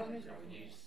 아, 나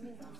중에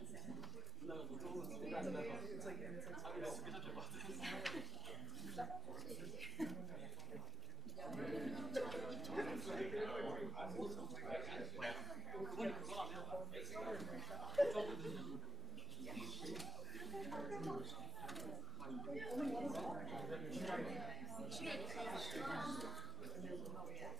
我说的。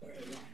对。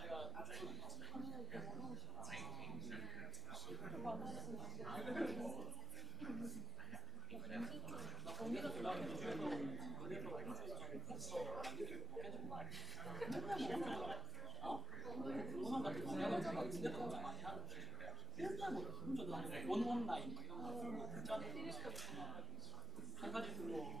한 가지 두고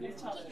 1차를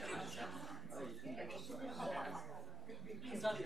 긴장이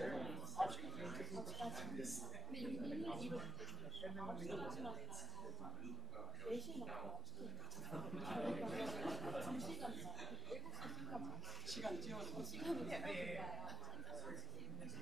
시간 이 찍어서 시간이 되요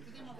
그게 뭐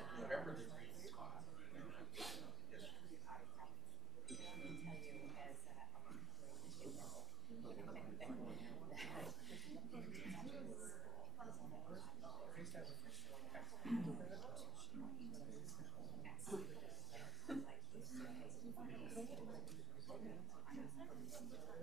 한번 가볼까요?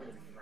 시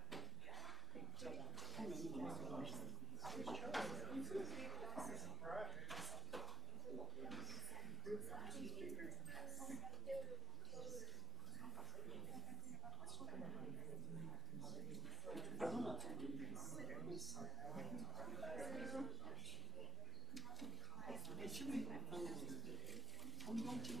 Thank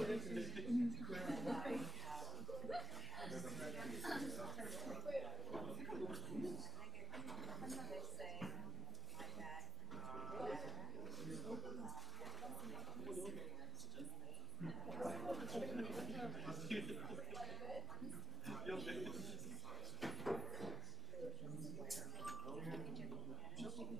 you.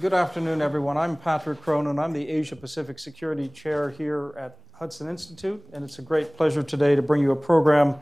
Good afternoon, everyone. I'm Patrick Cronin. I'm the Asia Pacific Security Chair here at Hudson Institute, and it's a great pleasure today to bring you a program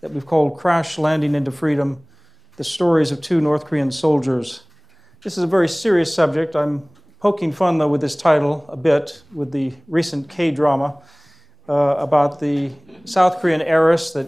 that we've called Crash Landing into Freedom The Stories of Two North Korean Soldiers. This is a very serious subject. I'm poking fun, though, with this title a bit with the recent K drama uh, about the South Korean heiress that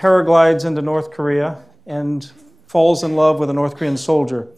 paraglides into North Korea and falls in love with a North Korean soldier.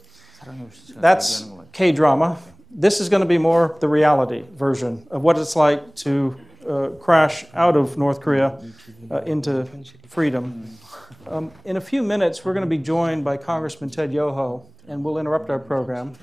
That's K drama. This is going to be more the reality version of what it's like to uh, crash out of North Korea uh, into freedom. Um, in a few minutes, we're going to be joined by Congressman Ted Yoho, and we'll interrupt our program.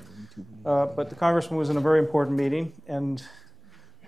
Uh, but the congressman was in a very important meeting, and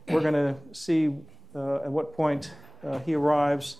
we're going to see uh, at what point uh, he arrives,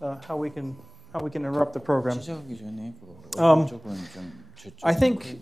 uh, how we can how we can interrupt the program. Um, I think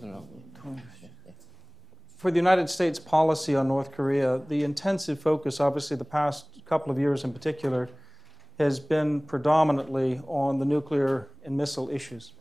for the United States policy on North Korea, the intensive focus, obviously, the past couple of years in particular, has been predominantly on the nuclear and missile issues.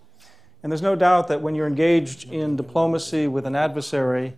And there's no doubt that when you're engaged in diplomacy with an adversary,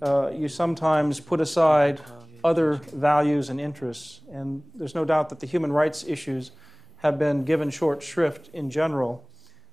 uh, you sometimes put aside other values and interests. And there's no doubt that the human rights issues have been given short shrift in general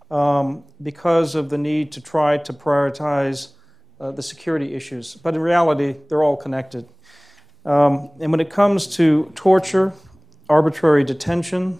um, because of the need to try to prioritize uh, the security issues. But in reality, they're all connected. Um, and when it comes to torture, arbitrary detention,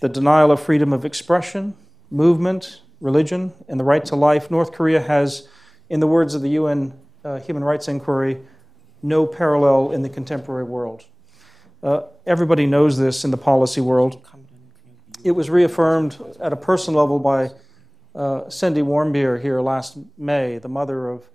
the denial of freedom of expression, movement, religion, and the right to life, North Korea has, in the words of the UN uh, Human Rights Inquiry, no parallel in the contemporary world. Uh, everybody knows this in the policy world. It was reaffirmed at a personal level by uh, Cindy Warmbier here last May, the mother of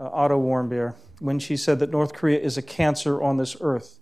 uh, Otto Warmbier, when she said that North Korea is a cancer on this earth.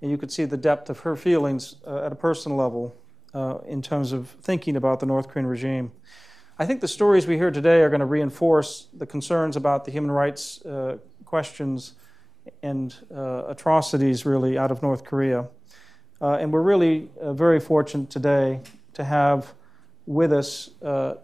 And you could see the depth of her feelings uh, at a personal level uh, in terms of thinking about the North Korean regime. I think the stories we hear today are going to reinforce the concerns about the human rights uh, questions and uh, atrocities, really, out of North Korea. Uh, and we're really uh, very fortunate today to have with us uh,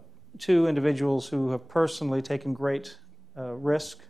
two individuals who have personally taken great uh, risk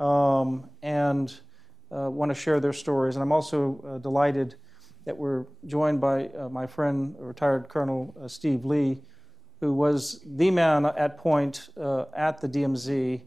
um, and uh, want to share their stories. And I'm also uh, delighted that we're joined by my friend, retired Colonel Steve Lee, who was the man at point at the DMZ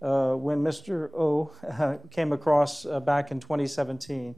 when Mr. O came across back in 2017.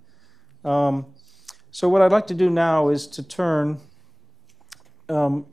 Um, so, what I'd like to do now is to turn um,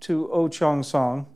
to Oh Chung Song,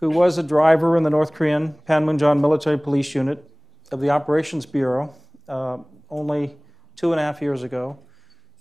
who was a driver in the North Korean Panmunjom Military Police Unit of the Operations Bureau uh, only two and a half years ago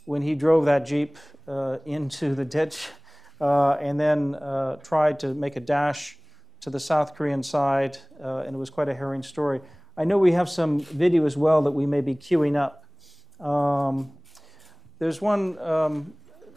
when he drove that Jeep uh, into the ditch uh, and then uh, tried to make a dash to the South Korean side, uh, and it was quite a harrowing story. I know we have some video as well that we may be queuing up. Um, there's one um,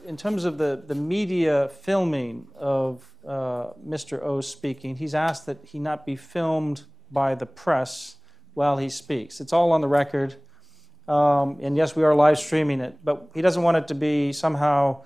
in terms of the, the media filming of uh, Mr. O speaking, he's asked that he not be filmed by the press while he speaks. It's all on the record. Um, and yes, we are live streaming it, but he doesn't want it to be somehow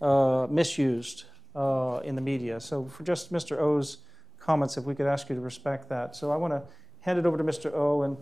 uh, misused uh, in the media. So, for just Mr. O's comments, if we could ask you to respect that. So, I want to hand it over to Mr. O, and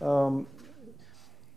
um,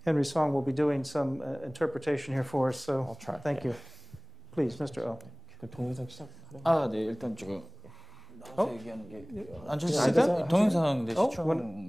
Henry Song will be doing some uh, interpretation here for us. So, I'll try. thank you. Please, Mr. O. 그 동영상 시작. 아, 네, 일단 지금 나와서 어? 얘기하는 게 네, 앉으시니까 앉아서 동영상 근데 어? 시청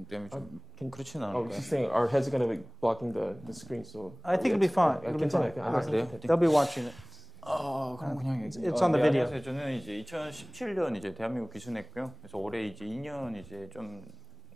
때문에 좀 can- 그렇지는 Oh, 않을까요? she's saying our heads are gonna be blocking the, the screen, so. I think it'll be fine. 아, It'll be 괜찮아요. fine. 아, 그래요? 네. They'll be watching it. 아, 그럼 그냥 It's- 얘기. it's on the 네, video. 안녕하세요. 저는 이제 2017년 이제 대한민국 귀순했고요. 그래서 올해 이제 2년 이제 좀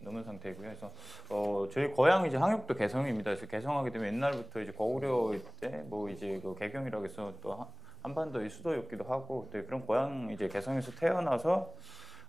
넘은 상태고요. 그래서 어 저희 고향이 이제 항역도 개성입니다. 그래서 개성하게 되면 옛날부터 이제 고구려 때 뭐 이제 그 개경이라고 해서 또 한- 한반도의 수도였기도 하고 네, 그런 고향 이제 개성에서 태어나서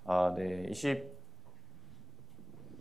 아, 네,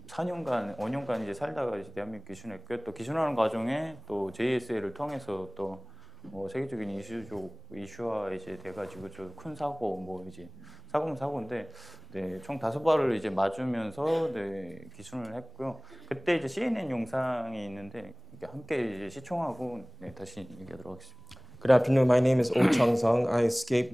24년간, 5년간 이제 살다가 이제 대한민국 귀순했고요. 또 귀순하는 과정에 또 JSA를 통해서 또 뭐 세계적인 이슈적 이슈화 이제 돼가지고 저큰 사고 뭐 이제 사고는 사고인데 네, 총 다섯 발을 이제 맞으면서 네, 기순을 했고요. 그때 이제 CNN 영상이 있는데 함께 이제 시청하고 네, 다시 얘기하도록 하겠습니다. Good afternoon. My name is Oh Chung Sung. I escaped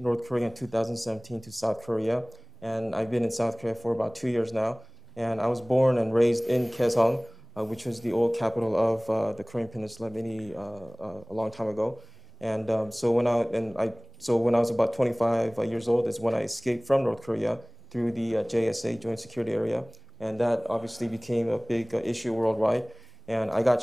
North Korea in 2017 to South Korea, and I've been in South Korea for about two years now. And I was born and raised in Kaesong, uh, which was the old capital of uh, the Korean Peninsula many uh, uh, a long time ago. And um, so when I and I so when I was about 25 uh, years old is when I escaped from North Korea through the uh, JSA Joint Security Area, and that obviously became a big uh, issue worldwide. And I got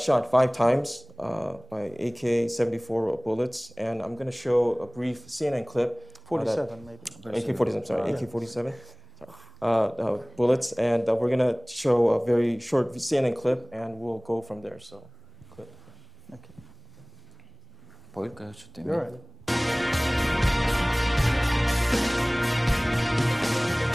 shot five times uh, by AK-74 bullets, and I'm going to show a brief CNN clip. uh, that- 47, maybe. AK-47, sorry, Yeah. AK-47 uh, uh, bullets, and uh, we're going to show a very short CNN clip, and we'll go from there. So, Polka, You're right.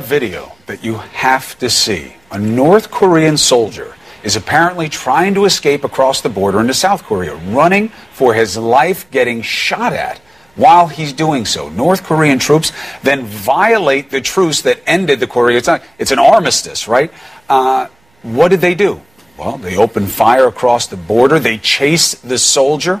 Video that you have to see. A North Korean soldier is apparently trying to escape across the border into South Korea, running for his life, getting shot at while he's doing so. North Korean troops then violate the truce that ended the Korea. It's, not, it's an armistice, right? Uh, what did they do? Well, they opened fire across the border. They chased the soldier.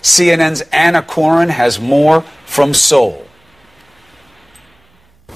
CNN's Anna Coren has more from Seoul.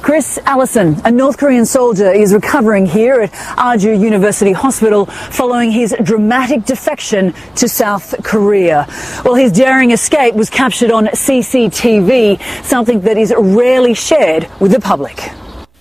Chris Allison, a North Korean soldier, is recovering here at Ajou University Hospital following his dramatic defection to South Korea. Well, his daring escape was captured on CCTV, something that is rarely shared with the public.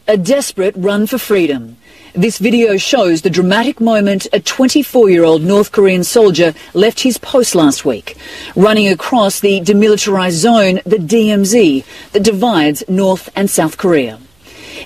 A desperate run for freedom. This video shows the dramatic moment a 24 year old North Korean soldier left his post last week, running across the demilitarized zone, the DMZ, that divides North and South Korea.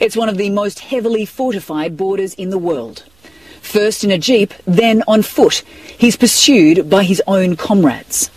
It's one of the most heavily fortified borders in the world. First in a jeep, then on foot, he's pursued by his own comrades.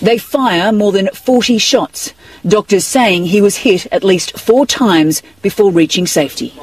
They fire more than 40 shots, doctors saying he was hit at least four times before reaching safety.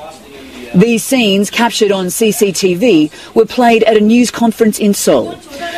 These scenes, captured on CCTV, were played at a news conference in Seoul.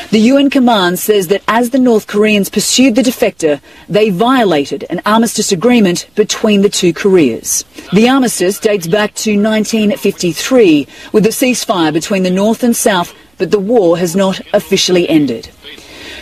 The UN command says that as the North Koreans pursued the defector, they violated an armistice agreement between the two Koreas. The armistice dates back to 1953, with a ceasefire between the North and South, but the war has not officially ended.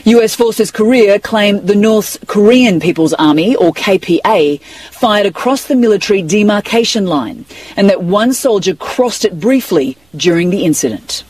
US Forces Korea claim the North Korean People's Army, or KPA, fired across the military demarcation line and that one soldier crossed it briefly during the incident.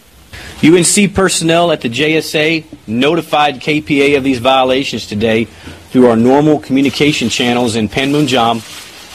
UNC personnel at the JSA notified KPA of these violations today through our normal communication channels in Panmunjom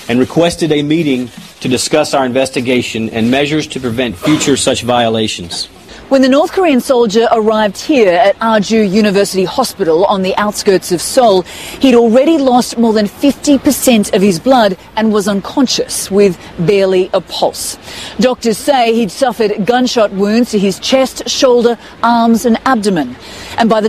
and requested a meeting to discuss our investigation and measures to prevent future such violations. When the North Korean soldier arrived here at Ajou University Hospital on the outskirts of Seoul, he'd already lost more than 50% of his blood and was unconscious with barely a pulse. Doctors say he'd suffered gunshot wounds to his chest, shoulder, arms and abdomen. And by the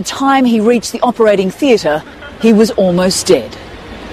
time he reached the operating theatre, he was almost dead.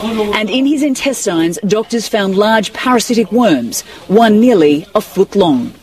And in his intestines, doctors found large parasitic worms, one nearly a foot long.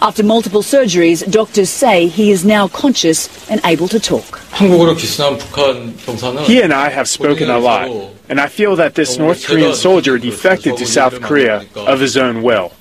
After multiple surgeries, doctors say he is now conscious and able to talk. He and I have spoken a lot, and I feel that this North Korean soldier defected to South Korea of his own will.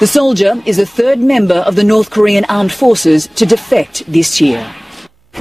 The soldier is the third member of the North Korean armed forces to defect this year.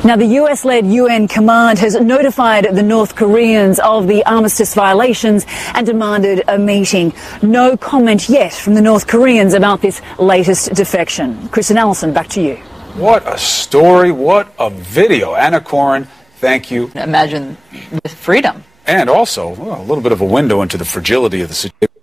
Now, the US led UN command has notified the North Koreans of the armistice violations and demanded a meeting. No comment yet from the North Koreans about this latest defection. Kristen Allison, back to you. What a story. What a video. Anna Coren, thank you. Imagine with freedom. And also well, a little bit of a window into the fragility of the situation.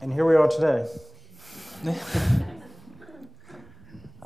And here we are today.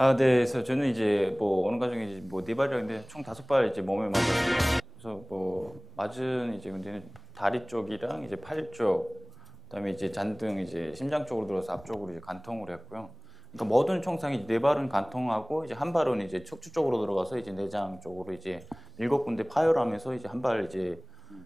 아, 네. 그래서 저는 이제 뭐 어느 이제 뭐네 발이라는데 총 다섯 발 이제 몸에 맞았고요. 그래서 뭐 맞은 이제 문제는 다리 쪽이랑 이제 팔 쪽, 그다음에 이제 잔등 이제 심장 쪽으로 들어서 앞쪽으로 이제 간통을 했고요. 그러니까 모든 총상이 네 발은 간통하고 이제 한 발은 이제 척추 쪽으로 들어가서 이제 내장 쪽으로 이제 일곱 군데 파열하면서 이제 한 발 이제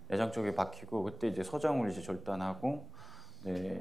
내장 쪽에 박히고 그때 이제 서장을 이제 절단하고 네.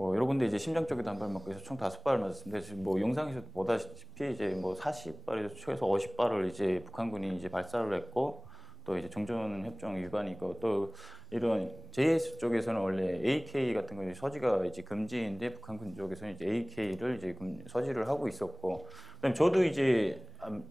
어, 여러 군데 이제 심장 쪽에도 한발 맞고 해서 총 다섯 발 맞았습니다. 지금 뭐 영상에서 보다시피 이제 뭐 40발에서 최소 50발을 이제 북한군이 이제 발사를 했고 또 이제 정전 협정 위반이고 또 이런 JS 쪽에서는 원래 AK 같은 거 서지가 이제 금지인데 북한군 쪽에서는 이제 AK를 이제 금- 서지를 하고 있었고 그다음 저도 이제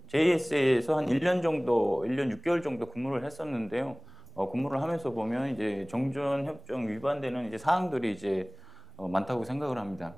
JS에서 한 1년 정도, 1년 6개월 정도 근무를 했었는데요. 어, 근무를 하면서 보면 이제 정전 협정 위반되는 이제 사항들이 이제 어, 많다고 생각을 합니다.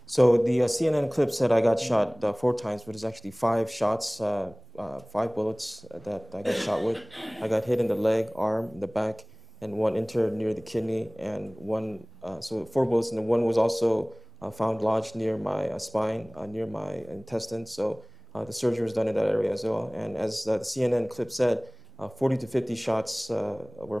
So the uh, CNN clip said I got shot uh, four times, but it's actually five shots, uh, uh, five bullets that I got shot with. I got hit in the leg, arm, the back, and one entered near the kidney, and one, uh, so four bullets, and then one was also uh, found lodged near my uh, spine, uh, near my intestines. So uh, the surgery was done in that area as well. And as uh, the CNN clip said, uh, 40 to 50 shots uh, were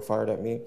fired at me.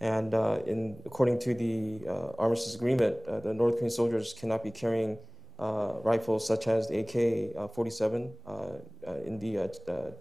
And uh, in, according to the uh, armistice agreement, uh, the North Korean soldiers cannot be carrying uh, rifles such as the AK-47 uh, uh, in the uh,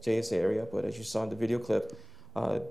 JSA area. But as you saw in the video clip,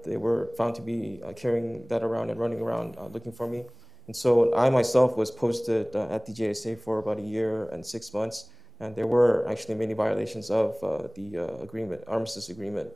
they were found to be carrying that around and running around looking for me. And so I myself was posted at the JSA for about a year and six months. And there were actually many violations of the agreement, armistice agreement,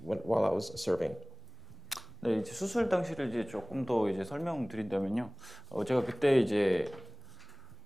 when, while I was serving. 네, 이제 수술 당시를 이제 조금 더 이제 설명드린다면요. 어, 제가 그때 이제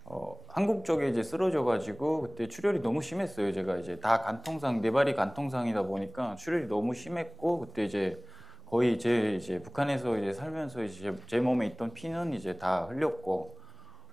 어, 한국 쪽에 이제 쓰러져 가지고 그때 출혈이 너무 심했어요. 제가 이제 다 간통상 네 발이 간통상이다 보니까 출혈이 너무 심했고 그때 이제 거의 제 이제 북한에서 이제 살면서 이제 제 몸에 있던 피는 이제 다 흘렸고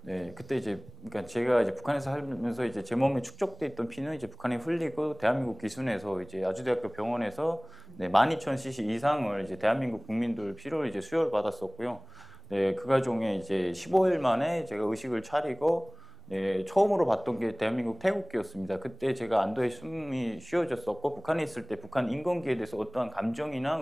네 그때 이제 그러니까 제가 이제 북한에서 살면서 이제 제 몸에 축적돼 있던 피는 이제 북한에 흘리고 대한민국 기순에서 이제 아주대학교 병원에서 네 12,000cc 이상을 이제 대한민국 국민들 피를 이제 수혈 받았었고요. 네, 그 과정에 이제 15일 만에 제가 의식을 차리고 네, 처음으로 봤던 게 대한민국 태국기였습니다. 그때 제가 안도의 숨이 쉬어졌었고 북한에 있을 때 북한 인건기에 대해서 어떠한 감정이나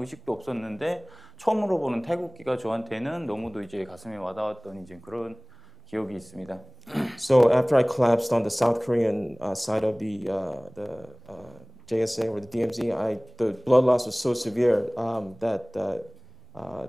의식도 없었는데 처음으로 보는 태국기가 저한테는 너무도 이제 가슴에 와닿았던 이제 그런 기억이 있습니다. So after I collapsed on the South Korean uh, side of the uh, the uh, JSA or the DMZ, I the blood loss was so severe um, that uh, uh,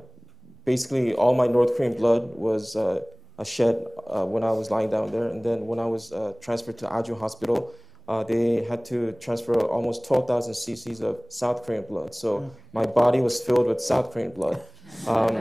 basically all my North Korean blood was uh, shed when I was lying down there, and then when I was transferred to Ajou Hospital. they had to transfer almost 12,000 cc's of South Korean blood. So hmm. my body was filled with South Korean blood. Um,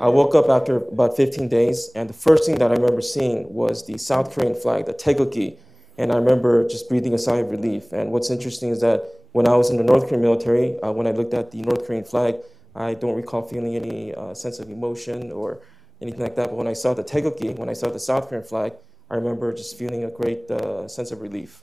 I woke up after about 15 days, and the first thing that I remember seeing was the South Korean flag, the Taegukgi. And I remember just breathing a sigh of relief. And what's interesting is that when I was in the North Korean military, uh, when I looked at the North Korean flag, I don't recall feeling any uh, sense of emotion or anything like that. But when I saw the Taegukgi, when I saw the South Korean flag, I remember just feeling a great uh, sense of relief.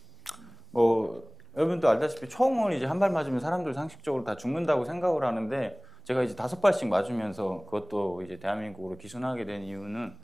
뭐 여러분도 알다시피 총을 이제 한 발 맞으면 사람들 상식적으로 다 죽는다고 생각을 하는데 제가 이제 다섯 발씩 맞으면서 그것도 이제 대한민국으로 기순하게 된 이유는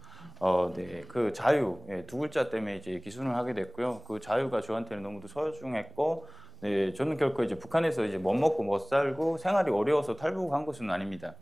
어, 네, 그 자유 예, 두 글자 때문에 이제 기순을 하게 됐고요. 그 자유가 저한테는 너무도 소중했고 네, 저는 결코 이제 북한에서 이제 못 먹고 못 살고 생활이 어려워서 탈북한 것은 아닙니다.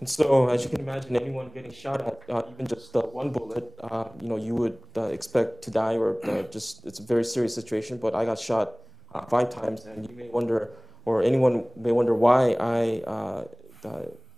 And so, as you can imagine, anyone getting shot at, uh, even just uh, one bullet, uh, you know, you would uh, expect to die or uh, just it's a very serious situation. But I got shot uh, five times, and you may wonder, or anyone may wonder, why I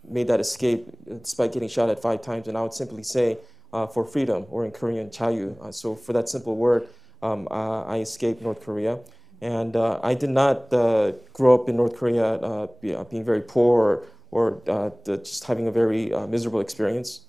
made that escape despite getting shot at five times. And I would simply say, for freedom, or in Korean, chayu. so, for that simple word, um, I escaped North Korea. And uh, I did not uh, grow up in North Korea uh, be, uh, being very poor or, or uh, just having a very uh, miserable experience.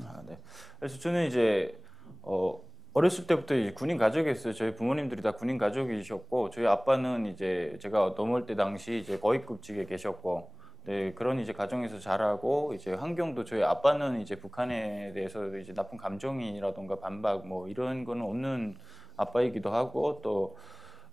아, 네. 그래서 저는 이제 어, 어렸을 때부터 군인 가족이었어요. 저희 부모님들이 다 군인 가족이셨고 저희 아빠는 이제 제가 넘을 때 당시 이제 거위급직에 계셨고 네, 그런 이제 가정에서 자라고 이제 환경도 저희 아빠는 이제 북한에 대해서 이제 나쁜 감정이라던가 반박 뭐 이런 거는 없는 아빠이기도 하고 또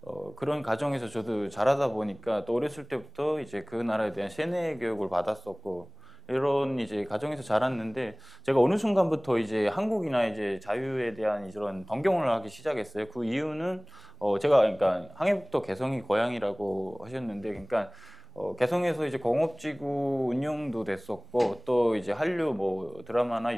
어, 그런 가정에서 저도 자라다 보니까 또 어렸을 때부터 이제 그 나라에 대한 세뇌 교육을 받았었고 이런 이제 가정에서 자랐는데 제가 어느 순간부터 이제 한국이나 이제 자유에 대한 이런 동경을 하기 시작했어요. 그 이유는 어 제가 그러니까 항해북도 개성이 고향이라고 하셨는데 그러니까 어, 개성에서 이제 공업지구 운영도 됐었고 또 이제 한류 뭐 드라마나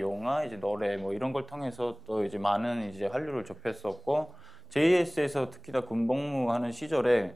영화 이제 노래 뭐 이런 걸 통해서 또 이제 많은 이제 한류를 접했었고 JS에서 특히나 군복무 하는 시절에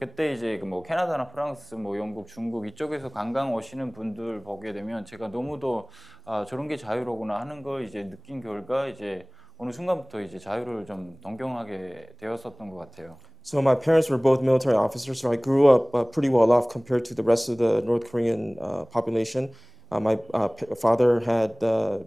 그때 이제 그뭐 캐나다나 프랑스 뭐 영국 중국 이쪽에서 관광 오시는 분들 보게 되면 제가 너무도 아 저런 게 자유로구나 하는 걸 이제 느낀 결과 이제 어느 순간부터 이제 자유를 좀 동경하게 되었었던 것 같아요. So my parents were both military officers, so I grew up uh, pretty well off compared to the rest of the North Korean uh, population. Uh, my uh, father had uh,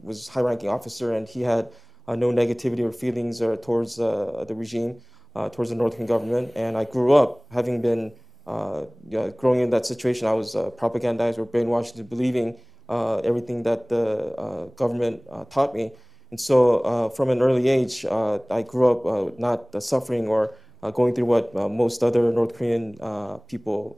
was high-ranking officer, and he had uh, no negativity or feelings towards the regime, Uh, towards the North Korean government. And I grew up having been uh, yeah, growing in that situation. I was uh, propagandized or brainwashed into believing everything that the government taught me. And so, from an early age, I grew up not suffering or uh, going through what uh, most other North Korean uh, people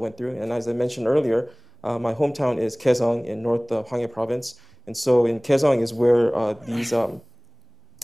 went through. And as I mentioned earlier, my hometown is Kaesong in North Hwanghae province. And so in Kaesong is where these um,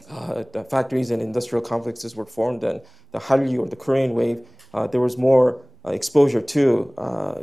the factories and industrial complexes were formed. And the Hallyu or the Korean wave, there was more exposure to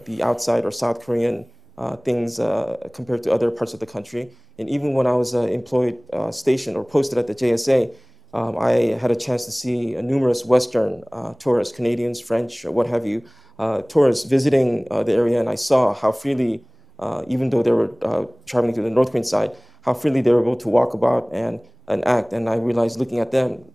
the outside or South Korean uh, things uh, compared to other parts of the country. And even when I was uh, employed, stationed, or posted at the JSA, um, I had a chance to see numerous Western uh, tourists, Canadians, French, or what have you, uh, tourists visiting uh, the area, and I saw how freely, uh, even though they were uh, traveling to the North Korean side, how freely they were able to walk about and, and act. And I realized looking at them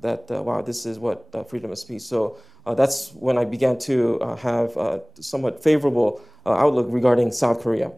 that, wow, this is what freedom of speech. So that's when I began to have a somewhat favorable outlook regarding South Korea.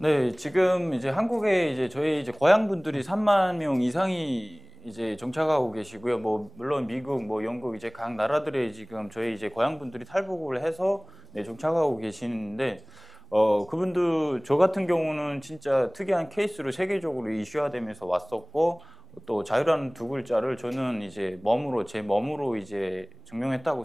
네, 지금 이제 한국에 이제 저희 이제 고향 분들이 3만 명 이상이 이제 정착하고 계시고요. 뭐 물론 미국, 뭐 영국 이제 각 나라들의 지금 저희 이제 고향 분들이 탈북을 해서 네, 정착하고 계시는데 어 그분들 저 같은 경우는 진짜 특이한 케이스로 세계적으로 이슈화되면서 왔었고 또 자유라는 두 글자를 저는 이제 몸으로 제 몸으로 이제 증명했다고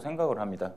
생각을 합니다.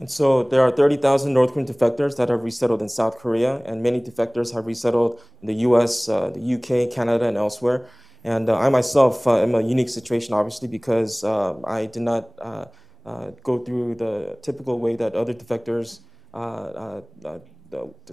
And so there are 30,000 North Korean defectors that have resettled in South Korea, and many defectors have resettled in the US, uh, the UK, Canada, and elsewhere. And uh, I myself uh, am a unique situation, obviously, because uh, I did not uh, uh, go through the typical way that other defectors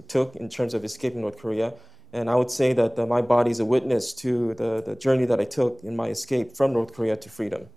took in terms of escaping North Korea. And I would say that my body is a witness to the, the journey that I took in my escape from North Korea to freedom.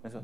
그래서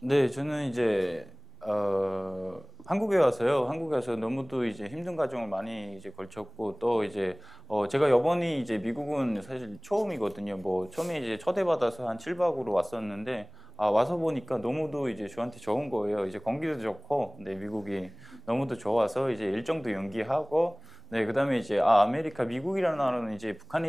네, 저는 이제 어, 한국에 와서요. 한국에 와서 너무도 이제 힘든 과정을 많이 이제 걸쳤고 또 이제 어, 제가 여번이 이제 미국은 사실 처음이거든요. 뭐 처음에 이제 초대받아서 한 7박으로 왔었는데 아, 와서 보니까 너무도 이제 저한테 좋은 거예요. 이제 공기도 좋고, 네, 미국이 너무도 좋아서 이제 일정도 연기하고, 네, 그 다음에 이제, 아, 아메리카, 미국이라는 나라는 이제 북한에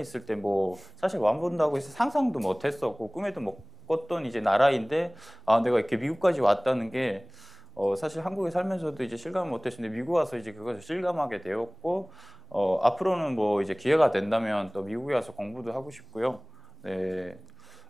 있을 때 뭐, 사실 완본다고 해서 상상도 못 했었고, 꿈에도 못 꿨던 이제 나라인데 아 내가 이렇게 미국까지 왔다는 게 어, 사실 한국에 살면서도 이제 실감을 못 했는데 미국 와서 이제 그것을 실감하게 되었고 어, 앞으로는 뭐 이제 기회가 된다면 또 미국에 와서 공부도 하고 싶고요. 네,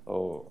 어,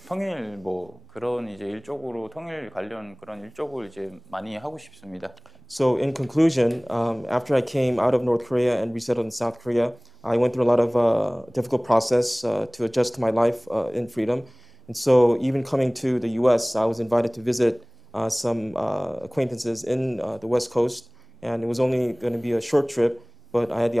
통일 뭐 그런 이제 일적으로 통일 관련 그런 일적을 이제 많이 하고 싶습니다. So in conclusion, um, after I came out of North Korea and resettled in South Korea, I went through a lot of uh, difficult process uh, to adjust to my life uh, in freedom. And so, even coming to the US, I was invited to visit uh, some uh, acquaintances in uh, the West Coast. And it was only going to be a short trip, but I had the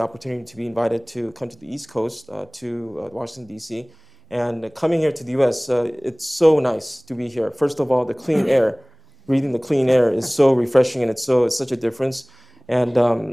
opportunity to be invited to come to the East Coast, uh, to uh, Washington, D.C. And coming here to the US, uh, it's so nice to be here. First of all, the clean air, breathing the clean air is so refreshing and it's, so, it's such a difference. And um,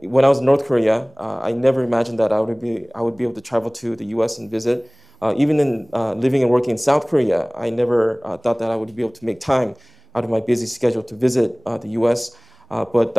when I was in North Korea, I never imagined that I would, be, I would be able to travel to the US and visit. Uh, even in uh, living and working in South Korea, I never uh, thought that I would be able to make time out of my busy schedule to visit uh, the US. Uh, but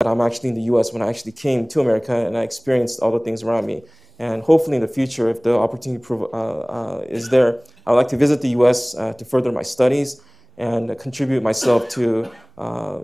I'm actually in the US when I actually came to America and I experienced all the things around me. And hopefully in the future, if the opportunity uh, is there, I would like to visit the US to further my studies and contribute myself to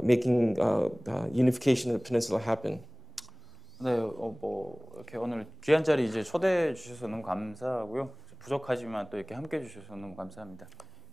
making unification of the peninsula happen. 네, 어, 뭐 이렇게 오늘 귀한 자리 이제 초대해 주셔서 너무 감사하고요. 부족하지만 또 이렇게 함께 해주셔서 너무 감사합니다.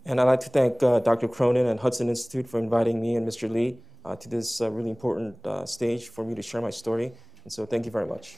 And I'd like to thank uh, Dr. Cronin and Hudson Institute for inviting me and Mr. Lee uh, to this uh, really important uh, stage for me to share my story. And so thank you very much.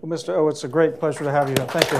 Well, Mr. O, it's a great pleasure to have you. Thank you.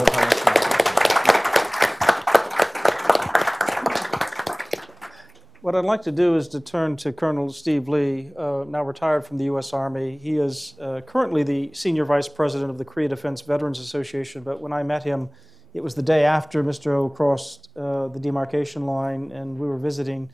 What I'd like to do is to turn to Colonel Steve Lee, uh, now retired from the U.S. Army. He is uh, currently the Senior Vice President of the Korea Defense Veterans Association, but when I met him, it was the day after Mr. O crossed uh, the demarcation line, and we were visiting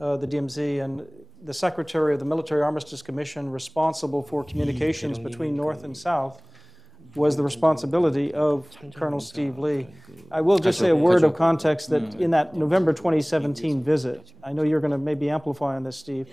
uh, the DMZ, and the Secretary of the Military Armistice Commission, responsible for communications between North and South, was the responsibility of Colonel Steve Lee. I will just say a word of context that in that November 2017 visit, I know you're going to maybe amplify on this, Steve.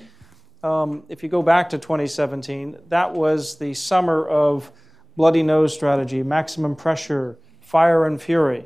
Um, if you go back to 2017, that was the summer of bloody nose strategy, maximum pressure, fire and fury.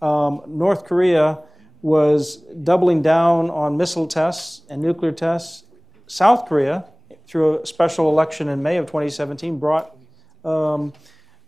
Um, North Korea was doubling down on missile tests and nuclear tests. South Korea, through a special election in May of 2017, brought um,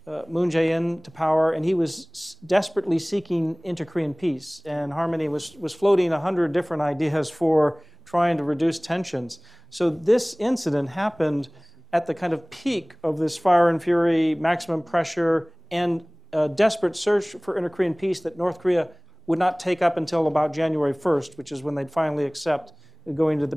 uh, Moon Jae-in to power, and he was desperately seeking inter-Korean peace and harmony. was was floating a hundred different ideas for trying to reduce tensions. So this incident happened at the kind of peak of this fire and fury, maximum pressure, and a desperate search for inter-Korean peace that North Korea would not take up until about January 1st, which is when they'd finally accept going to the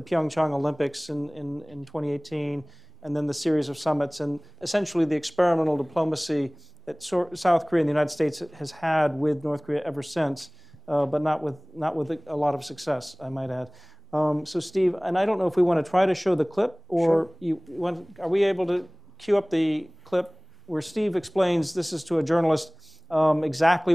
Pyeongchang Olympics in, in, in 2018 and then the series of summits, and essentially the experimental diplomacy that South Korea and the United States has had with North Korea ever since, uh, but not with, not with a, a, lot of success, I might add. Um, so, Steve, and I don't know if we want to try to show the clip, or sure. you want, are we able to cue up the clip where Steve explains this is to a journalist um, exactly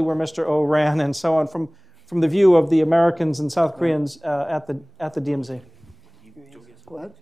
where Mr. O ran and so on from, from the view of the Americans and South Koreans uh, at, the, at the DMZ. Go ahead.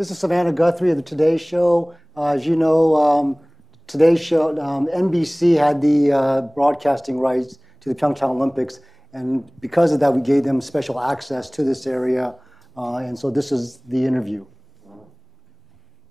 This is Savannah Guthrie of the Today Show. Uh, as you know, um, Today Show, um, NBC had the uh, broadcasting rights to the Pyeongchang Olympics, and because of that, we gave them special access to this area. Uh, and so this is the interview.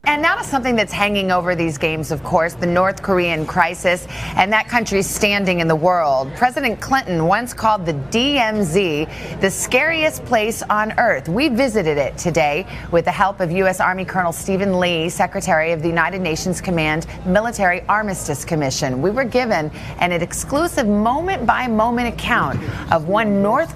And now to something that's hanging over these games, of course, the North Korean crisis and that country's standing in the world. President Clinton once called the DMZ the scariest place on earth. We visited it today with the help of U.S. Army Colonel Stephen Lee, Secretary of the United Nations Command Military Armistice Commission. We were given an exclusive moment by moment account of one North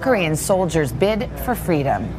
Korean soldier's bid for freedom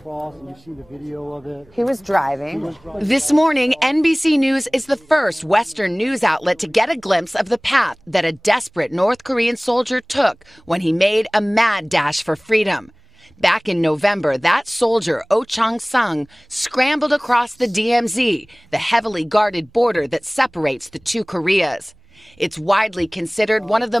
across and you see the video of it. He was driving. He was driving. This morning, NBC News is the first Western news outlet to get a glimpse of the path that a desperate North Korean soldier took when he made a mad dash for freedom. Back in November, that soldier, Oh Chang Sung, scrambled across the DMZ, the heavily guarded border that separates the two Koreas. It's widely considered one of the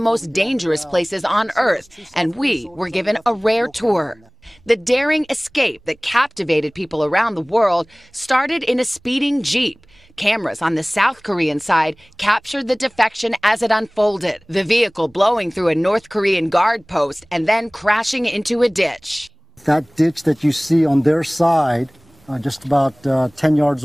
most dangerous places on earth, and we were given a rare tour. The daring escape that captivated people around the world started in a speeding Jeep. Cameras on the South Korean side captured the defection as it unfolded, the vehicle blowing through a North Korean guard post and then crashing into a ditch. That ditch that you see on their side, uh, just about uh, 10 yards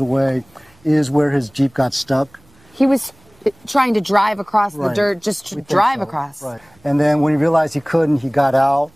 away, is where his Jeep got stuck. He was uh, trying to drive across right. the dirt, just to drive so. across. Right. And then when he realized he couldn't, he got out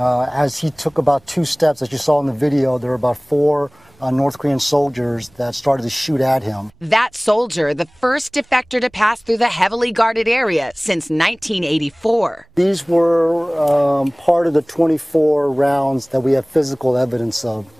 uh, as he took about two steps, as you saw in the video, there were about four uh, North Korean soldiers that started to shoot at him. That soldier, the first defector to pass through the heavily guarded area since 1984. These were um, part of the 24 rounds that we have physical evidence of.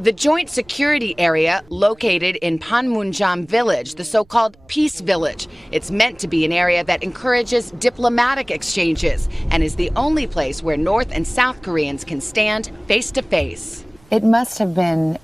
The joint security area located in Panmunjom village, the so-called peace village. It's meant to be an area that encourages diplomatic exchanges and is the only place where North and South Koreans can stand face to face. It must have been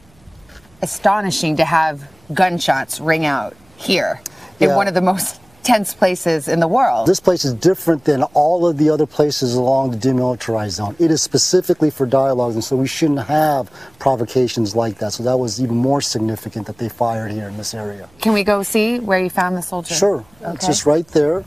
astonishing to have gunshots ring out here in one of the most tense places in the world. This place is different than all of the other places along the demilitarized zone. It is specifically for dialogue, and so we shouldn't have provocations like that. So that was even more significant that they fired here in this area. Can we go see where you found the soldier? Sure. Okay. It's just right there.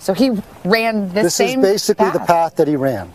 So he ran this, this same This is basically path. the path that he ran.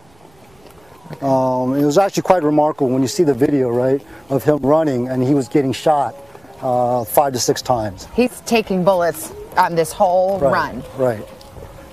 Um, it was actually quite remarkable when you see the video, right, of him running and he was getting shot uh, five to six times. He's taking bullets on this whole right, run. Right.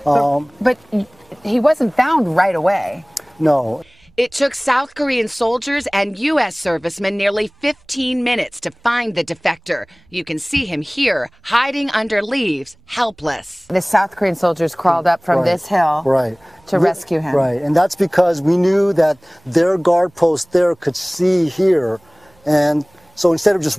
Um, but, but he wasn't found right away. No. It took South Korean soldiers and U.S. servicemen nearly 15 minutes to find the defector. You can see him here, hiding under leaves, helpless. The South Korean soldiers crawled up from right. this hill right. to rescue him. Right, and that's because we knew that their guard post there could see here, and so instead of just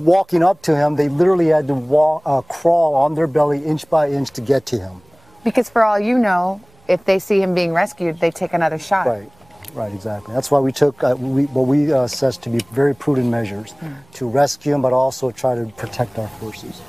walking up to him, they literally had to walk, uh, crawl on their belly inch by inch to get to him. Because for all you know, if they see him being rescued, they take another shot. Right, right, exactly. That's why we took uh, we, what we uh, assessed to be very prudent measures mm. to rescue him, but also try to protect our forces.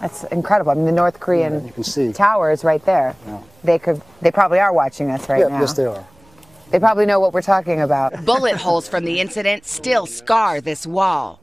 That's incredible. I mean, the North Korean yeah, you can see. tower is right there. Yeah. They could, they probably are watching us right yeah, now. Yes, they are. They probably know what we're talking about. Bullet holes from the incident still scar this wall.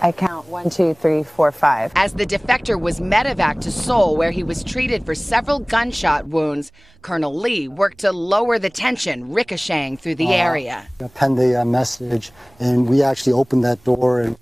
I count one, two, three, four, five. As the defector was medevac to Seoul, where he was treated for several gunshot wounds, Colonel Lee worked to lower the tension ricocheting through the uh, area. Append a uh, message, and we actually opened that door and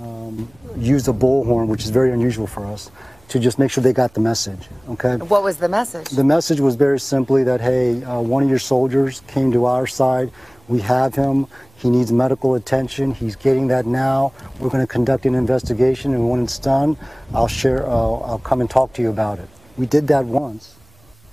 um, used a bullhorn, which is very unusual for us, to just make sure they got the message. Okay. What was the message? The message was very simply that hey, uh, one of your soldiers came to our side. We have him. He needs medical attention. He's getting that now. We're going to conduct an investigation, and when it's done, I'll share. Uh, I'll come and talk to you about it. We did that once.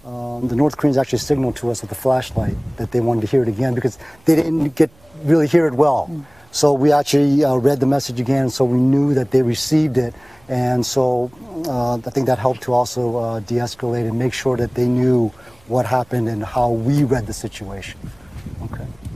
Um, the North Koreans actually signaled to us with a flashlight that they wanted to hear it again because they didn't get really hear it well. So we actually uh, read the message again, so we knew that they received it. And so uh, I think that helped to also uh, de escalate and make sure that they knew what happened and how we read the situation.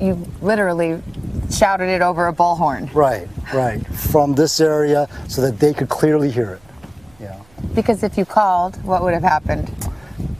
Okay. You literally shouted it over a bullhorn. Right, right. From this area so that they could clearly hear it. Yeah. Because if you called, what would have happened?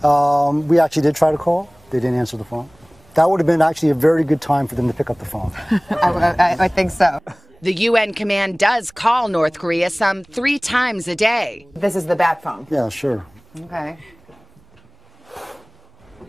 Um, we actually did try to call. They didn't answer the phone. That would have been actually a very good time for them to pick up the phone. I, I, I think so. The UN command does call North Korea some three times a day. This is the bat phone. Yeah, sure. Okay.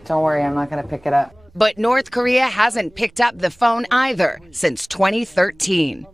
Don't worry, I'm not going to pick it up. But North Korea hasn't picked up the phone either since 2013.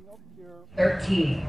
13.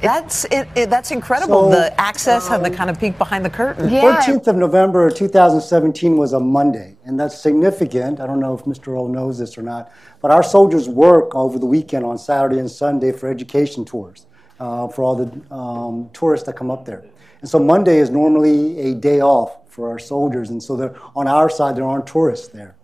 That's it, it, that's incredible. So, the access and the kind of peek behind the curtain. The 13th of November 2017 was a Monday, and that's significant. I don't know if Mr. Earl knows this or not, but our soldiers work over the weekend on Saturday and Sunday for education tours uh, for all the um, tourists that come up there. And so Monday is normally a day off for our soldiers, and so they're, on our side, there aren't tourists there.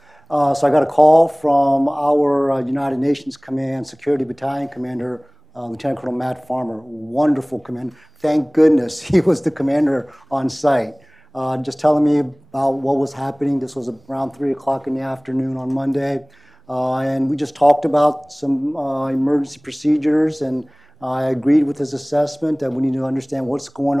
Uh, so I got a call from our uh, United Nations Command Security Battalion Commander, uh, Lieutenant Colonel Matt Farmer, wonderful commander. Thank goodness he was the commander on site. Uh, just telling me about what was happening. This was around 3 o'clock in the afternoon on Monday. Uh, and we just talked about some uh, emergency procedures, and I agreed with his assessment that we need to understand what's going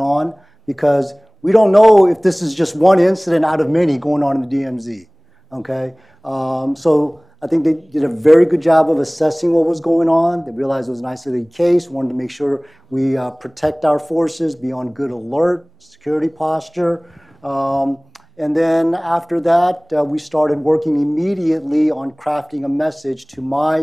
on because we don't know if this is just one incident out of many going on in the DMZ. Okay? Um, so I think they did a very good job of assessing what was going on. They realized it was an isolated case, wanted to make sure we uh, protect our forces, be on good alert, security posture. Um, and then after that, uh, we started working immediately on crafting a message to my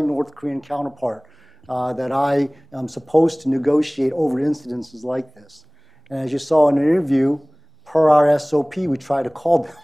North Korean counterpart uh, that I am supposed to negotiate over incidences like this. And as you saw in an interview, per our SOP, we try to call them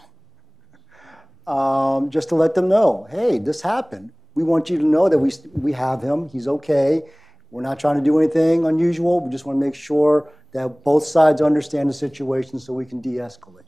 um, just to let them know, hey, this happened. We want you to know that we, we have him. He's okay. We're not trying to do anything unusual. We just want to make sure that both sides understand the situation so we can de escalate.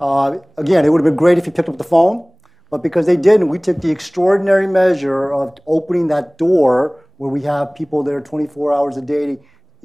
Uh, again, it would have been great if you picked up the phone, but because they didn't, we took the extraordinary measure of opening that door where we have people there 24 hours a day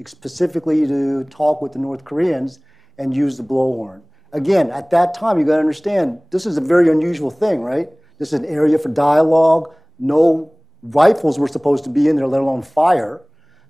specifically to talk with the North Koreans and use the blowhorn. Again, at that time, you got to understand this is a very unusual thing, right? This is an area for dialogue. No rifles were supposed to be in there, let alone fire.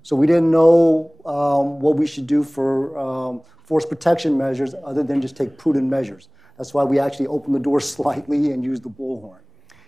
So we didn't know um, what we should do for um, force protection measures other than just take prudent measures. That's why we actually opened the door slightly and used the bullhorn.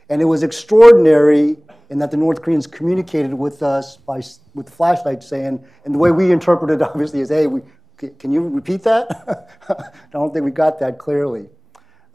And it was extraordinary in that the North Koreans communicated with us by, with flashlights saying, and the way we interpreted obviously is, hey, we, can you repeat that? I don't think we got that clearly.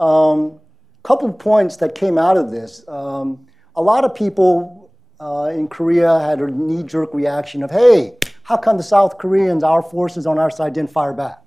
A um, couple of points that came out of this. Um, a lot of people uh, in Korea had a knee jerk reaction of, hey, how come the South Koreans, our forces on our side, didn't fire back?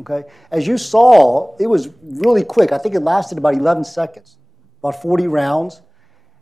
Okay? As you saw, it was really quick. I think it lasted about 11 seconds, about 40 rounds.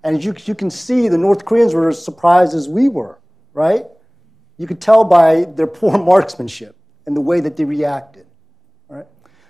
And as you, you can see, the North Koreans were as surprised as we were, right? You could tell by their poor marksmanship and the way that they reacted. Right?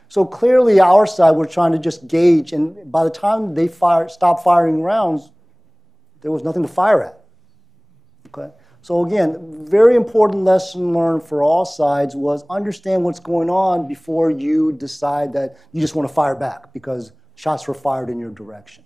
So clearly, our side, we're trying to just gauge, and by the time they fire, stopped firing rounds, there was nothing to fire at. Okay? So again, very important lesson learned for all sides was understand what's going on before you decide that you just want to fire back because shots were fired in your direction.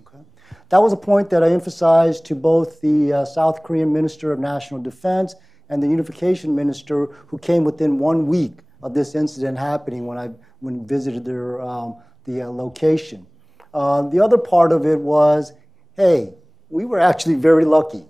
Okay? That was a point that I emphasized to both the uh, South Korean Minister of National Defense and the Unification Minister who came within one week of this incident happening when I when visited their, um, the uh, location. Uh, the other part of it was, hey, we were actually very lucky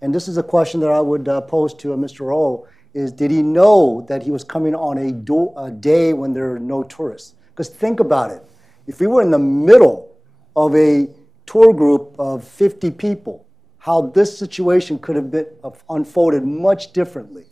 and this is a question that I would uh, pose to uh, Mr. O, is did he know that he was coming on a, do- a day when there are no tourists? Because think about it. If we were in the middle of a tour group of 50 people, how this situation could have been uh, unfolded much differently,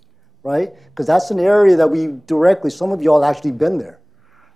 right? Because that's an area that we directly, some of y'all actually been there.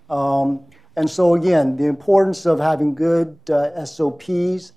Um, and so again, the importance of having good uh, SOPs,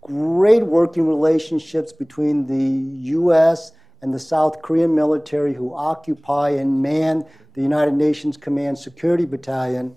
great working relationships between the U.S. and the South Korean military who occupy and man the United Nations Command Security Battalion,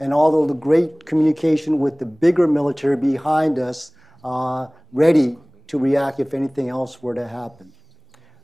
and although the great communication with the bigger military behind us, uh, ready to react if anything else were to happen.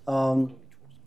Um,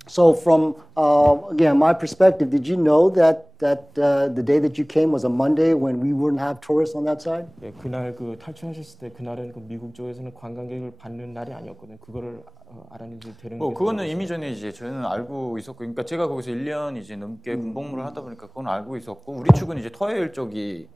so from uh, again my perspective, did you know that that uh, the day that you came was a Monday when we wouldn't have tourists on that side? 예, 그날 그 탈출하셨을 때 그날은 그 미국 쪽에서는 관광객을 받는 날이 아니었거든요. 그거를 어, 알았는지 되는 뭐게 그거는 이미 전에 이제 저는 알고 있었고, 그러니까 제가 거기서 1년 이제 넘게 군복무를 하다 보니까 그건 알고 있었고, 우리 측은 이제 토요일 쪽이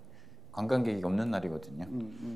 관광객이 없는 날이거든요.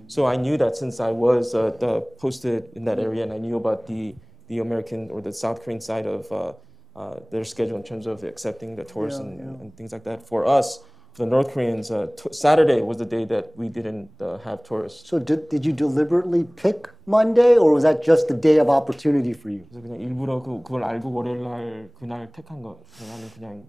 So I knew that since I was uh, the posted in that area, and I knew about the the American or the South Korean side of uh, uh, their schedule in terms of accepting the tourists Yeah, and, yeah. and things like that. For us, for the North Koreans, uh, t- Saturday was the day that we didn't uh, have tourists. So did, did you deliberately pick Monday, or was that just the day of opportunity for you? 그래서 그냥 일부러 그, 그걸 알고 월요일 날 그날 택한 거. 나는 그냥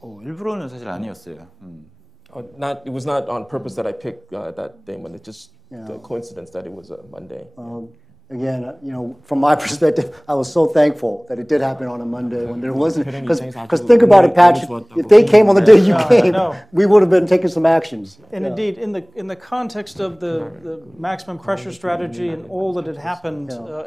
어, 일부러는 사실 아니었어요. 음. uh, not it was not on purpose that I picked uh, that day, but it's just Yeah. the coincidence that it was a Monday. Um, again, uh, you know, from my perspective, I was so thankful that it did happen on a Monday when there wasn't. Because think about it, Patrick. If they came on the day you came, we would have been taking some actions. And Yeah. indeed, in the in the context of the, the maximum pressure strategy and all that had happened uh,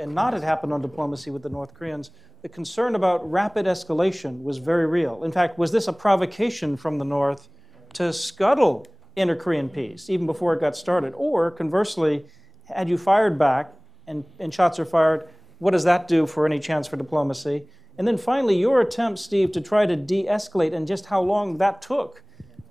and not had happened on diplomacy with the North Koreans, the concern about rapid escalation was very real. In fact, was this a provocation from the North to scuttle inter Korean peace even before it got started? Or conversely, had you fired back and, and shots are fired, what does that do for any chance for diplomacy? And then finally, your attempt, Steve, to try to de escalate and just how long that took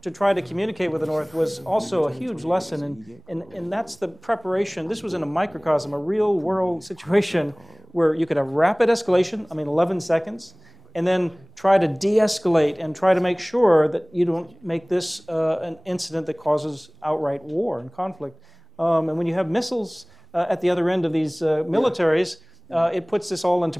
to try to communicate with the North was also a huge lesson. And, and, and that's the preparation. This was in a microcosm, a real world situation where you could have rapid escalation, I mean, 11 seconds, and then try to de escalate and try to make sure that you don't make this uh, an incident that causes outright war and conflict. Um, and when you have missiles at the other end of these uh, militaries, uh, it puts this all into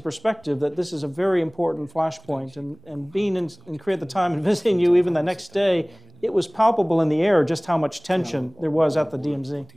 perspective that this is a very important flashpoint. And, and being in, in Korea at the time and visiting you even the next day, it was palpable in the air just how much tension there was at the DMZ.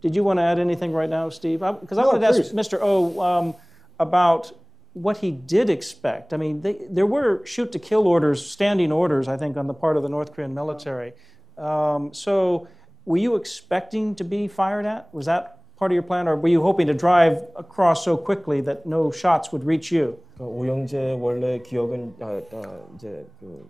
Did you want to add anything right now, Steve? Because I, No, wanted to ask. Mr. O um, about what he did expect. I mean, they, there were shoot to kill orders, standing orders, I think, on the part of the North Korean military. Um, so, were you expecting to be fired at? Was that part of your plan, or were you hoping to drive across so quickly that no shots would reach you? 그 오영재 원래 기억은 아, 아, 이제 그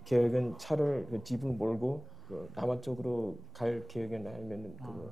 계획은 차를 그 집을 몰고 그 남한 쪽으로 갈 계획은 아니면 그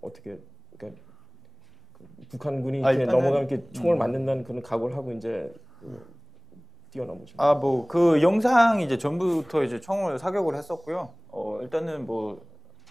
어떻게 그러니까 그 북한군이 아, 이렇게 일단은- 넘어가면 이렇게 총을 음. 맞는다는 그런 각오를 하고 이제 그 뛰어넘으죠. 아, 뭐 그 영상 이제 전부터 이제 총을 사격을 했었고요. 어, 일단은 뭐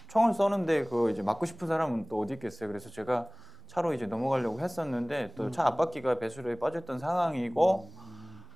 총을 쏘는데 그 이제 맞고 싶은 사람은 또 어디 있겠어요. 그래서 제가 차로 이제 넘어가려고 했었는데 또 차 앞바퀴가 배수로에 빠졌던 상황이고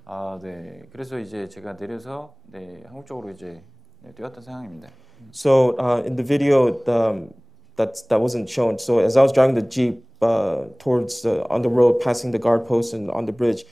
아, 네. 그래서 이제 제가 내려서 네, 한국 쪽으로 이제 네, 뛰었던 상황입니다. So uh, in the video, the, that's, that wasn't shown. So as I was driving the jeep uh, towards uh, on the road, passing the guard post and on the bridge,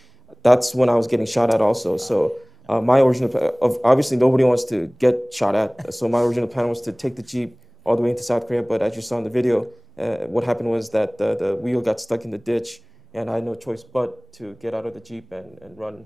that's when I was getting shot at also. So uh, my original, pla- of obviously nobody wants to get shot at. So my original plan was to take the jeep all the way into South Korea. But as you saw in the video, uh, what happened was that the, the wheel got stuck in the ditch, and I had no choice but to get out of the jeep and, and run.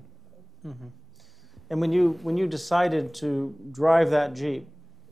Mhm. And when you when you decided to drive that jeep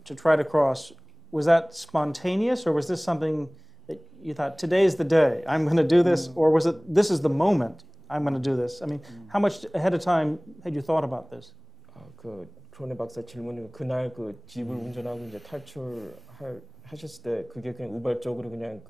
to try to cross, was that spontaneous, or was this something that you thought today's the day I'm going to do this, or was it this is the moment I'm going to do this? I mean, how much ahead of time had you thought about this? 아, 그 크로네 박사 질문이 그날 그 집을 운전하고 이제 탈출할 하셨을 때 그게 그냥 우발적으로 그냥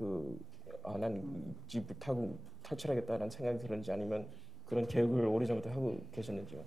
그아난 집을 타고 탈출하겠다라는 생각이 들었는지 아니면 그런 계획을 오래전부터 하고 계셨는지요?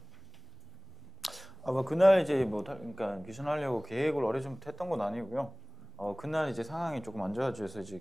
아, 뭐 그날 이제 뭐 타- 그러니까 귀순하려고 계획을 오래전부터 했던 건 아니고요. 어, 그날 이제 상황이 조금 안 좋아져서 이제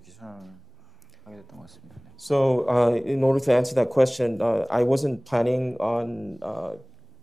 같습니다. 네. So uh, in order to answer that question, uh, I wasn't planning on uh,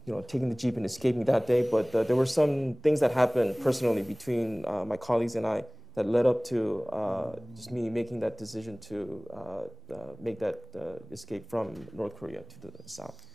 you know taking the jeep and escaping that day, but uh, there were some things that happened personally between uh, my colleagues and I that led up to uh, just me making that decision to uh, uh, make that uh, escape from North Korea to the south.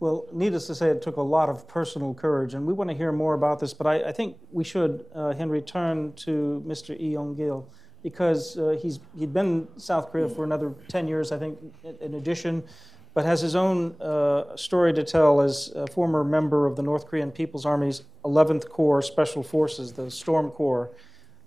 Well, needless to say, it took a lot of personal courage, and we want to hear more about this. But I, I think we should, Henry, turn to Mr. Lee Unggil because he's he'd been in South Korea for another ten years, I think, in, in addition, but has his own uh, story to tell as a former member of the North Korean People's Army's 11th Corps Special Forces, the Storm Corps.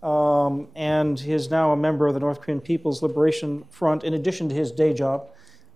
um, and he is now a member of the North Korean People's Liberation Front in addition to his day job.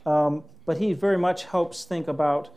Um, but he very much helps think about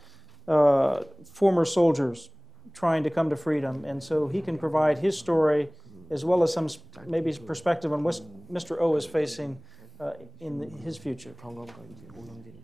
uh, former soldiers trying to come to freedom, and so he can provide his story as well as some maybe perspective on what Mr. O is facing uh, in the, his future.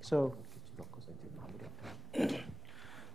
So.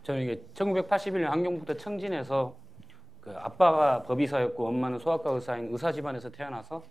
저는 이게 1981년 항경북도 청진에서 그 아빠가 법의사였고 엄마는 소아과 의사인 의사 집안에서 태어나서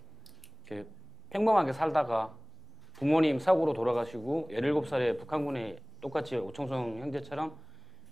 이렇게 평범하게 살다가 부모님 사고로 돌아가시고 17살에 북한군에 똑같이 오청성 형제처럼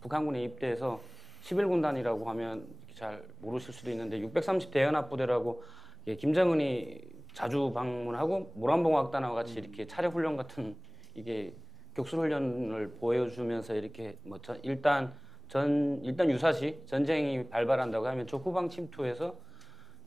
북한군에 입대해서 11군단이라고 하면 잘 모르실 수도 있는데 630 대연합부대라고 예, 김정은이 자주 방문하고 모란봉 악단하고 같이 이렇게 차례 훈련 같은 이게 격술 훈련을 보여주면서 이렇게 뭐 전, 일단 전 일단 유사시 전쟁이 발발한다고 하면 저 후방 침투에서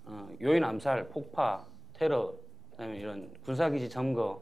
어, 요인 암살, 폭파, 테러, 그다음에 이런 군사기지 점거,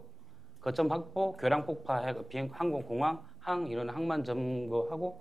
거점 확보, 교량 폭파, 해, 비행 항공 공항, 항 이런 항만 점거하고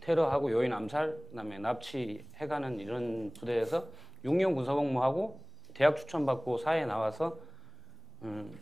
테러하고 요인 암살, 그다음에 납치 해가는 이런 부대에서 6년 군사복무하고 대학 추천받고 사회에 나와서 음,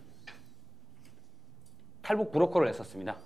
탈북 브로커를 했었습니다.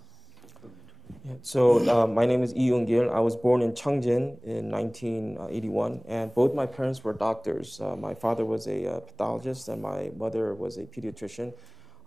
So uh, my name is Lee Unggil. I was born in Chongjin in 1981, and both my parents were doctors. Uh, my father was a uh, pathologist, and my mother was a pediatrician.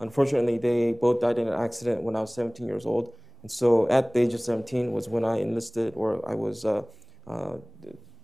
Unfortunately, they both died in an accident when I was 17 years old, and so at the age of 17 was when I enlisted, or I was uh, uh,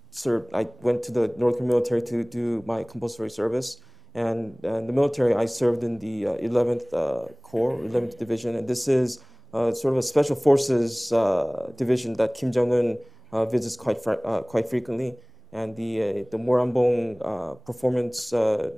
served. I went to the North Korean military to do my compulsory service. And in the military, I served in the uh, 11th uh, Corps, 11th Division, and this is uh, sort of a special forces uh, division that Kim Jong Un uh, visits quite uh, quite frequently. And the the Moranbong performance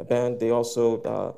band they also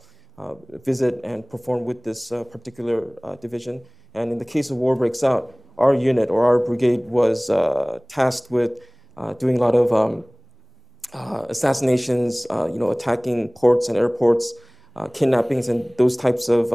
visit and perform with this particular division. And in the case of war breaks out, our unit or our brigade was tasked with doing a lot of um, assassinations, you know, attacking ports and airports, kidnappings, and those types of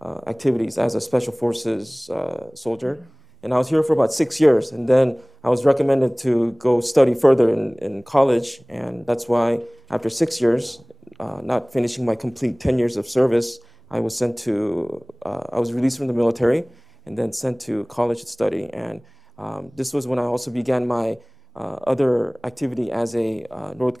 uh, activities as a special forces uh, soldier. And I was here for about six years. And then I was recommended to go study further in, in college. And that's why, after six years, uh, not finishing my complete 10 years of service, I was sent to, I was released from the military and then sent to college to study. And um, this was when I also began my uh, other activity as a uh, North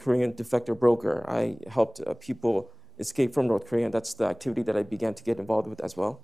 Korean defector broker. I helped uh, people escape from North Korea, and that's the activity that I began to get involved with as well.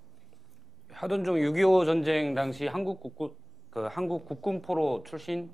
하던 중6.25 전쟁 당시 한국 국군 그 한국 국군포로 출신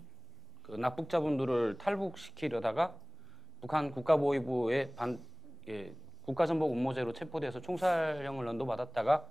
그 납북자분들을 탈북시키려다가 북한 국가보위부의 반 예, 국가전복 음모죄로 체포돼서 총살형을 연도받았다가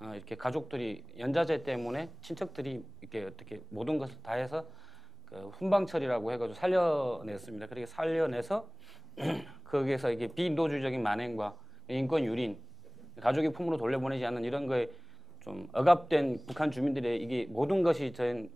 어, 이렇게 가족들이 연자제 때문에 친척들이 이렇게 어떻게 모든 것을 다 해서 그 훈방처리라고 해가지고 살려냈습니다. 그렇게 살려내서 거기에서 이게 비인도주의적인 만행과 인권 유린, 가족의 품으로 돌려보내지 않는 이런 거에 좀 억압된 북한 주민들의 이게 모든 것이 전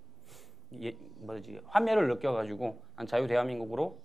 예, 뭐지 환멸을 느껴가지고 한 자유 대한민국으로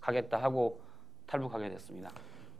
가겠다 하고 탈북하게 됐습니다.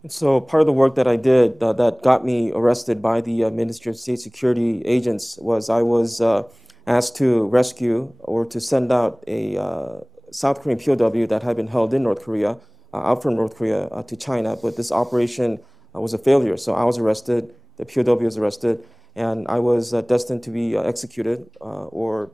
So part of the work that I did uh, that got me arrested by the uh, Ministry of State Security agents was I was uh, asked to rescue or to send out a uh, South Korean POW that had been held in North Korea uh, out from North Korea uh, to China, but this operation uh, was a failure. So I was arrested, the POW was arrested, and I was uh, destined to be uh, executed or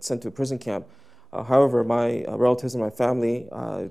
sent to a prison camp. however, my relatives and my family,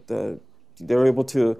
the, they were able to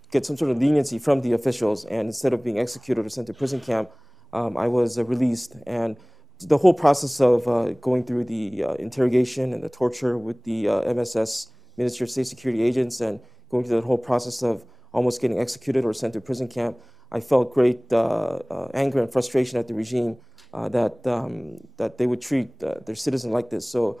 get some sort of leniency from the officials, and instead of being executed or sent to prison camp, um, I was uh, released. And the whole process of uh, going through the uh, interrogation and the torture with the MSS Ministry of State Security agents and going through the whole process of almost getting executed or sent to prison camp, I felt great uh, uh, anger and frustration at the regime uh, that um, that they would treat their citizen like this. So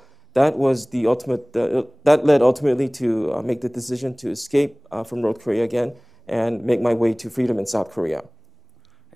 that was the ultimate. that led ultimately to make the decision to escape from North Korea again and make my way to freedom in South Korea.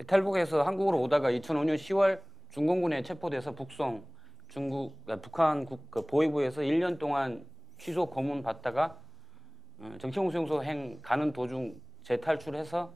탈북해서 한국으로 오다가 2005년 10월 중공군에 체포돼서 북송 중국 북한 국 보위부에서 1년 동안 취소 고문 받다가 정치공 수용소 행 가는 도중 재탈출해서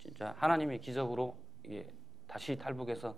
진짜 하나님의 기적으로 이게 다시 탈북해서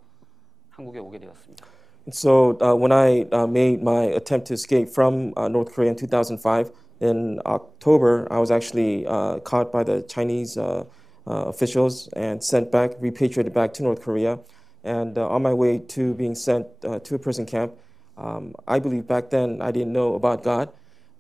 한국에 오게 되었습니다. So uh, when I uh, made my attempt to escape from uh, North Korea in 2005, in October, I was actually uh, caught by the Chinese uh, uh, officials and sent back, repatriated back to North Korea. And uh, on my way to being sent uh, to a prison camp, um, I believe back then I didn't know about God,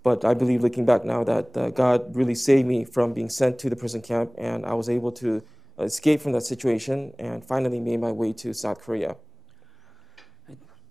but I believe looking back now that uh, God really saved me from being sent to the prison camp, and I was able to escape from that situation and finally made my way to South Korea.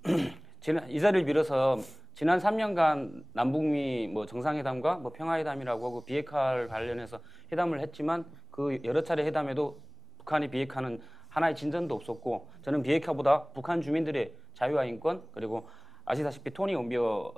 지난 이 자리를 빌어서 지난 3년간 남북미 뭐 정상회담과 뭐 평화회담이라고 하고 비핵화를 관련해서 회담을 했지만 그 여러 차례 회담에도 북한이 비핵화는 하나의 진전도 없었고 저는 비핵화보다 북한 주민들의 자유와 인권 그리고 아시다시피 토니 온비어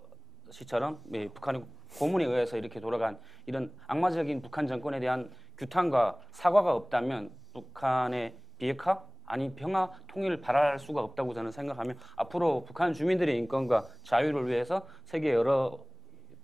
씨처럼 북한의 고문에 의해서 이렇게 돌아간 이런 악마적인 북한 정권에 대한 규탄과 사과가 없다면 북한의 비핵화 아니 평화 통일을 바랄 수가 없다고 저는 생각하며 앞으로 북한 주민들의 인권과 자유를 위해서 세계 여러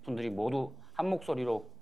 분들이 모두 한 목소리로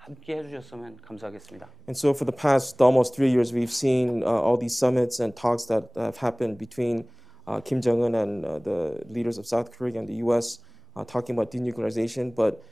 함께 해주셨으면 감사하겠습니다. And so for the past almost three years, we've seen uh, all these summits and talks that have happened between uh, Kim Jong Un and uh, the leaders of South Korea and the U.S. talking about denuclearization, but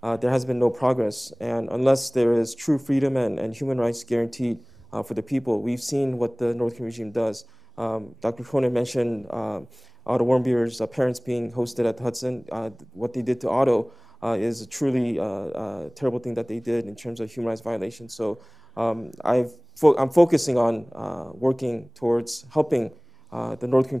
there has been no progress. And unless there is true freedom and, and human rights guaranteed uh, for the people. We've seen what the North Korean regime does. Um, Dr. Cronin mentioned uh, Otto Warmbier's uh, parents being hosted at Hudson. Uh, what they did to Otto uh, Uh, is a truly uh, uh, terrible thing that they did in terms of human rights violations. So um, i am fo focusing on uh, working towards helping the North Korean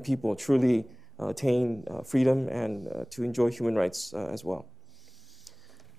people truly attain freedom and to enjoy human rights as well.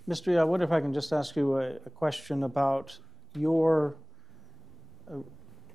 Mr. I wonder if I can just ask you a, a question about your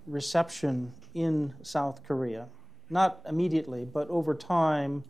reception in South Korea, not immediately, but over time,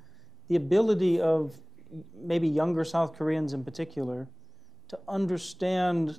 the ability of maybe younger South Koreans in particular to understand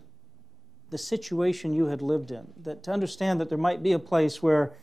the situation you had lived in, that to understand that there might be a place where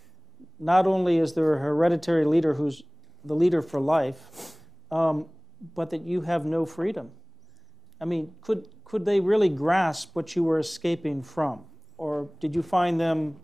not only is there a hereditary leader who's the leader for life, um, but that you have no freedom. I mean, could could they really grasp what you were escaping from? or did you find them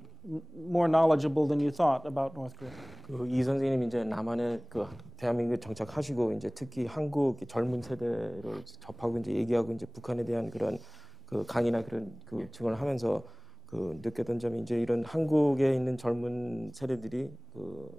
more knowledgeable than you thought about North Korea? 그이 선생님 이제 남한에 그 대한민국에 정착하시고 이제 특히 한국 젊은 세대를 접하고 이제 얘기하고 이제 북한에 대한 그런 그 강의나 그런 그 증언을 하면서 그 느꼈던 점이 이제 이런 한국에 있는 젊은 세대들이 그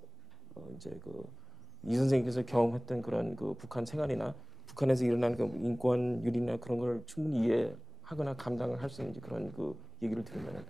어 이제 그 이 선생님께서 경험했던 그런 그 북한 생활이나 북한에서 일어난 그 인권 유린이나 그런 걸 충분히 이해하거나 감당을 할 수 있는 그런 그 얘기를 들으면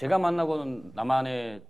제가 만나보는 남한의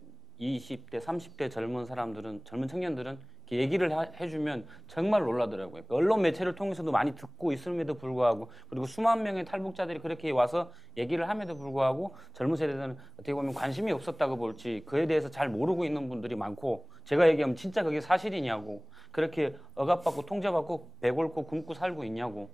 20대, 30대 젊은 사람들은 젊은 청년들은 얘기를 해주면 정말 놀라더라고요. 그러니까 언론 매체를 통해서도 많이 듣고 있음에도 불구하고 그리고 수만 명의 탈북자들이 그렇게 와서 얘기를 함에도 불구하고 젊은 세대들은 어떻게 보면 관심이 없었다고 볼지 그에 대해서 잘 모르고 있는 분들이 많고 제가 얘기하면 진짜 그게 사실이냐고 그렇게 억압받고 통제받고 배골고 굶고 살고 있냐고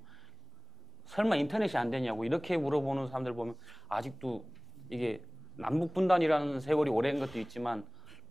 설마 인터넷이 안 되냐고 이렇게 물어보는 사람들 보면 아직도 이게 남북 분단이라는 세월이 오랜 것도 있지만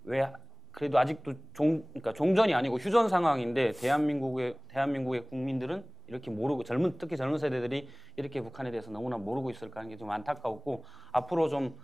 왜 그래도 아직도 종 그러니까 종전이 아니고 휴전 상황인데 대한민국의 대한민국의 국민들은 이렇게 모르고 젊은 특히 젊은 세대들이 이렇게 북한에 대해서 너무나 모르고 있을까 하는 게 좀 안타까웠고 앞으로 좀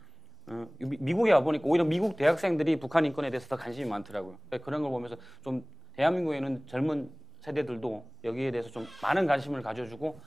어, 미국에 와 보니까 오히려 미국 대학생들이 북한 인권에 대해서 더 관심이 많더라고요. 그러니까 그런 걸 보면서 좀 대한민국에는 젊은 세대들도 여기에 대해서 좀 많은 관심을 가져주고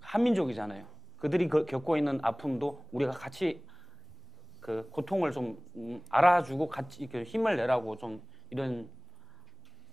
한민족이잖아요. 그들이 겪고 있는 아픔도 우리가 같이 그 고통을 좀 알아주고 같이 힘을 내라고 좀 이런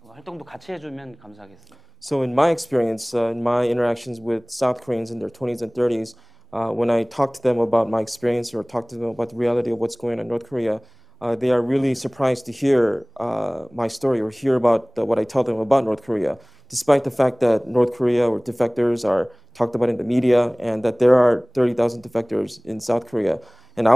활동도 같이 해주면 감사하겠습니다. So in my experience, uh, in my interactions with South Koreans in their 20s and 30s, uh, when I talk to them about my experience or talk to them about the reality of what's going on in North Korea, uh, they are really surprised to hear uh, my story or hear about uh, what I tell them about North Korea, despite the fact that North Korea or defectors are talked about in the media and that there are 30,000 defectors in South Korea. And I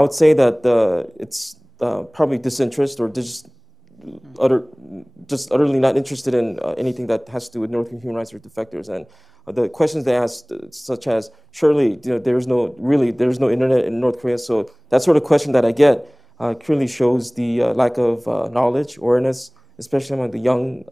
would say that uh, it's uh, probably disinterest or just utter, just utterly not interested in uh, anything that has to do with North Korean human rights or defectors. And the questions they asked, uh, such as, surely you know, there's no really there's no internet in North Korea. So that sort of question that I get uh, clearly shows the uh, lack of knowledge, awareness, especially among the young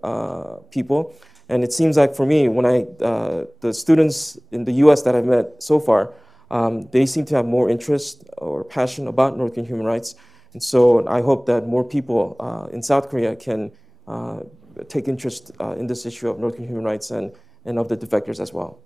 people. And it seems like for me, when I, uh, the students in the US that I've met so far, um, they seem to have more interest or passion about North Korean human rights. And so I hope that more people uh, in South Korea can uh, take interest uh, in this issue of North Korean human rights and, and of the defectors as well.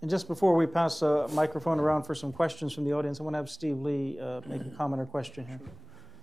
And just before we pass a microphone around for some questions from the audience, I want to have Steve Lee uh, make a comment or question here.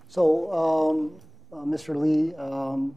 So, um, uh, Mr. Lee, um,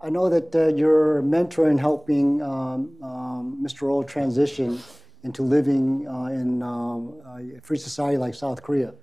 I know that uh, you're mentoring, helping um, um, Mr. Oh transition into living uh, in um, a free society like South Korea.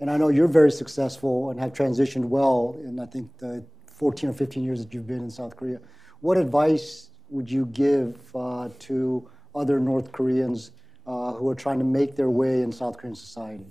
And I know you're very successful and have transitioned well in, I think, the 14 or 15 years that you've been in South Korea. What advice would you give uh, to other North Koreans uh, who are trying to make their way in South Korean society?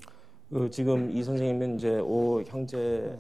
그 지금 이 선생님은 이제 오 형제랑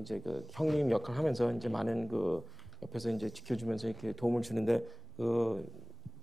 이제 그 형님 역할 하면서 이제 많은 그 옆에서 이제 지켜주면서 이렇게 도움을 주는데 그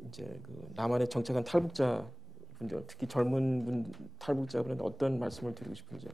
이제 그 남한에 정착한 탈북자 분들 특히 젊은 분 탈북자분한테 어떤 말씀을 드리고 싶은지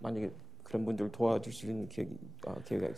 만약에 그런 분들 도와줄 수 있는 계획이 아, 계획이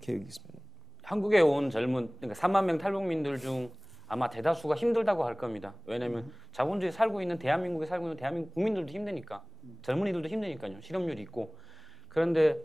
계획이 있습니다. 한국에 온 젊은 그러니까 3만 명 탈북민들 중 아마 대다수가 힘들다고 할 겁니다. 왜냐하면 음. 자본주의 살고 있는 대한민국에 살고 있는 대한민국 국민들도 힘드니까 음. 젊은이들도 힘드니까요. 실업률이 있고 그런데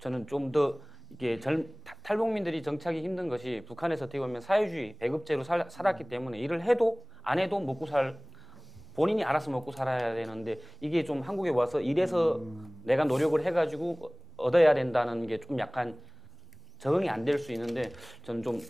저는 좀 더 이게 젊, 탈북민들이 정착이 힘든 것이 북한에서 어떻게 보면 사회주의 배급제로 살, 살았기 음. 때문에 일을 해도 안 해도 먹고 살 본인이 알아서 먹고 살아야 되는데 이게 좀 한국에 와서 일해서 음. 내가 노력을 해가지고 얻어야 된다는 게 좀 약간 적응이 안 될 수 있는데 저는 좀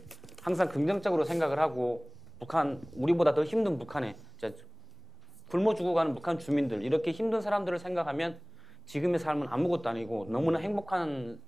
항상 긍정적으로 생각을 하고 북한 우리보다 더 힘든 북한에 굶어 죽어가는 북한 주민들 이렇게 힘든 사람들을 생각하면 지금의 삶은 아무것도 아니고 너무나 행복한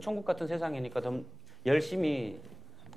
천국 같은 세상이니까 더 열심히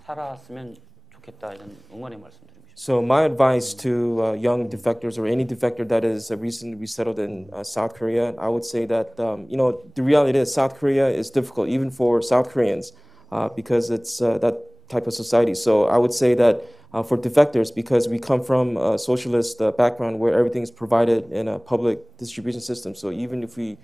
살았으면 좋겠다 이런 응원의 말씀드립니다. So my advice to uh, young defectors or any defector that is uh, recently resettled in uh, South Korea, I would say that um, you know the reality is South Korea is difficult even for South Koreans uh, because it's uh, that type of society. So I would say that uh, for defectors, because we come from a socialist uh, background where everything is provided in a public distribution system. So even if we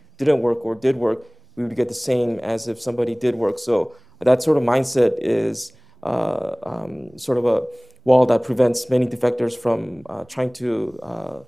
didn't work or did work, we would get the same as if somebody did work. So that sort of mindset is uh, um, sort of a wall that prevents many defectors from uh, trying to uh,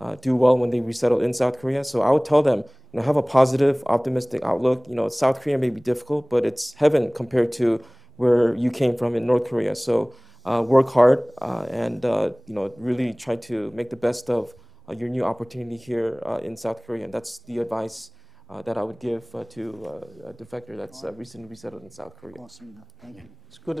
uh, do well when they resettle in South Korea. So I would tell them, you know, have a positive, optimistic outlook. You know, South Korea may be difficult, but it's heaven compared to where you came from in North Korea. So uh, work hard and you know really try to make the best of your new opportunity here in South Korea. And that's the advice Uh, that I would give uh, to uh, a defector that's recently resettled in South Korea. Awesome. Thank you. It's good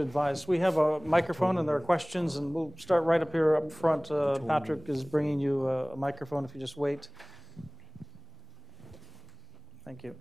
advice. We have a microphone and there are questions, and we'll start right up here up front. Patrick is bringing you a, a microphone if you just wait. Thank you.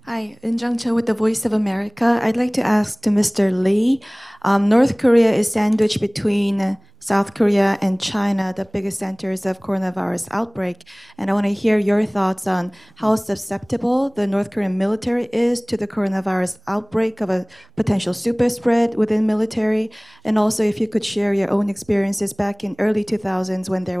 Hi, Eun Cho with the Voice of America. I'd like to ask to Mr. Lee. Um, North Korea is sandwiched between South Korea and China, the biggest centers of coronavirus outbreak. And I want to hear your thoughts on how susceptible the North Korean military is to the coronavirus outbreak of a potential super spread within military. And also if you could share your own experiences back in early 2000s when there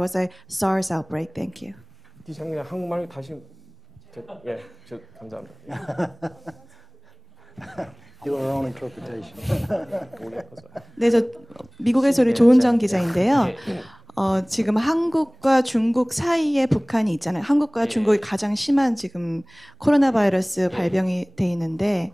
was a SARS outbreak. Thank you. 저, 감사합니다. Your own interpretation. 네, 저 미국에서 우리 조은정 기자인데요. 어, 지금 한국과 중국 사이에 북한이 있잖아요. 한국과 중국이 가장 심한 지금 코로나 바이러스 발병이 돼 있는데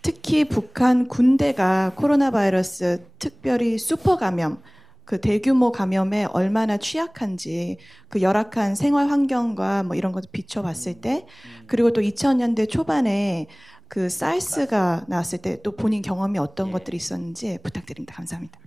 특히 북한 군대가 코로나 바이러스 특별히 슈퍼 감염 그 대규모 감염에 얼마나 취약한지 그 열악한 생활 환경과 뭐 이런 것을 비춰봤을 때 그리고 또 2000년대 초반에 그 사이스가 나왔을 때 또 본인 경험이 어떤 예. 것들이 있었는지 부탁드립니다. 감사합니다.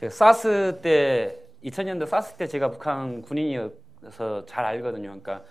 제가 사스 때 2000년대 사스 때 제가 북한 군인이어서 잘 알거든요. 그러니까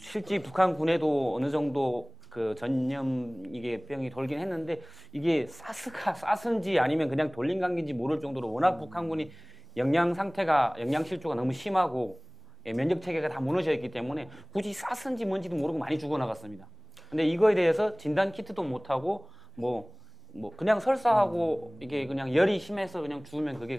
실제 북한 군에도 어느 정도 그 전염 이게 병이 돌긴 했는데 이게 사스가 사스인지 아니면 그냥 돌린 감기인지 모를 정도로 워낙 음. 북한군이 영양 상태가 영양 실조가 너무 심하고 예, 면역 체계가 다 무너져 있기 때문에 굳이 사스인지 뭔지도 모르고 많이 죽어 나갔습니다. 근데 이거에 대해서 진단 키트도 못 하고 뭐뭐 뭐 그냥 설사하고 음. 이게 그냥 열이 심해서 그냥 죽으면 그게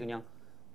그냥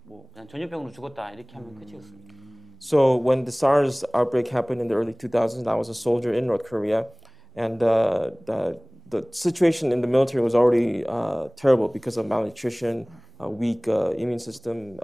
뭐 그냥 전염병으로 죽었다 이렇게 하면 끝이었습니다. So when the SARS outbreak happened in the early 2000s, I was a soldier in North Korea. And uh, the, the situation in the military was already uh, terrible because of malnutrition, a weak uh, immune system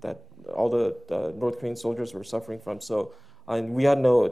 that all the North Korean soldiers were suffering from. So, and we had no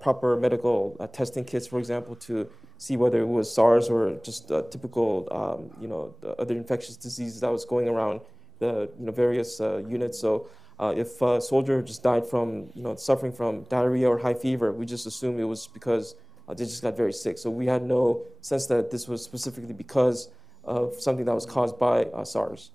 proper medical testing kits, for example, to see whether it was SARS or just typical, um, you know, other infectious diseases that was going around the you know various uh, units. So uh, if a soldier just died from you know suffering from diarrhea or high fever, we just assume it was because uh, they just got very sick. So we had no sense that this was specifically because of something that was caused by uh, SARS.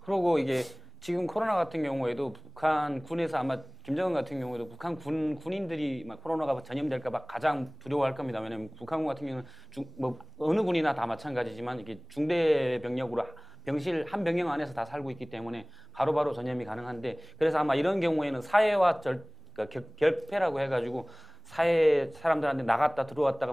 그리고 이게 지금 코로나 같은 경우에도 북한 군에서 아마 김정은 같은 경우에도 북한 군 군인들이 막 코로나가 전염될까 봐 가장 두려워할 겁니다. 왜냐하면 북한군 같은 경우는 중, 뭐 어느 군이나 다 마찬가지지만 이게 중대 병력으로 병실 한 병영 안에서 다 살고 있기 때문에 바로바로 바로 전염이 가능한데 그래서 아마 이런 경우에는 사회와 절, 그러니까 결패라고 해가지고 사회 사람들한테 나갔다 들어왔다가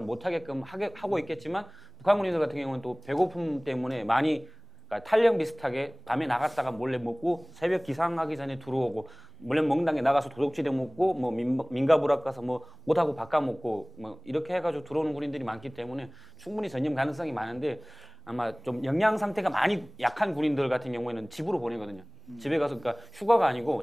못하게끔 하게, 하고 있겠지만 북한 군인들 같은 경우는 또 배고픔 때문에 많이 그러니까 탄력 비슷하게 밤에 나갔다가 몰래 먹고 새벽 기상하기 전에 들어오고 몰래 먹는 게 나가서 도둑질해 먹고 뭐 민, 가부락 가서 뭐 옷하고 바꿔 먹고 뭐 이렇게 해가지고 들어오는 군인들이 많기 때문에 충분히 전염 가능성이 많은데 아마 좀 영양 상태가 많이 약한 군인들 같은 경우에는 집으로 보내거든요. 음. 집에 가서 그러니까 휴가가 아니고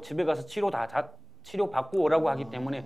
집에 가서 치료 다, 다 치료 받고 오라고 하기 때문에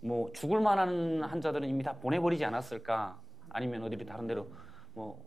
뭐 죽을 만한 환자들은 이미 다 보내버리지 않았을까 아니면 어디 다른 데로 뭐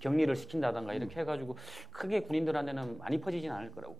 격리를 시킨다던가 이렇게 해가지고 크게 군인들한테는 많이 퍼지진 않을 거라고.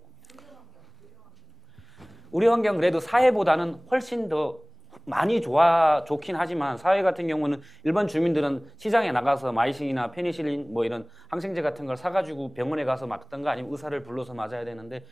우리 환경 그래도 사회보다는 훨씬 더 많이 좋아 좋긴 하지만 사회 같은 경우는 일반 주민들은 시장에 나가서 마이신이나 페니실린 뭐 이런 항생제 같은 걸 사가지고 병원에 가서 맞던가 아니면 의사를 불러서 맞아야 되는데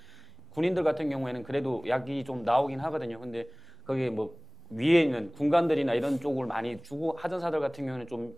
군인들 같은 경우에는 그래도 약이 좀 나오긴 하거든요. 근데 거기에 뭐 위에 있는 군관들이나 이런 쪽을 많이 주고 하전사들 같은 경우는 좀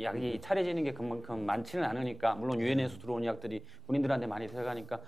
약이 차려지는 게 그만큼 많지는 않으니까 물론 유엔에서 들어온 약들이 군인들한테 많이 들어가니까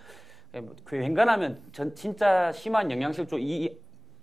그 웬간하면 전 진짜 심한 영양실조 2,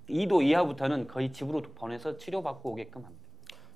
2도 이하부터는 거의 집으로 보내서 치료받고 오게끔 합니다.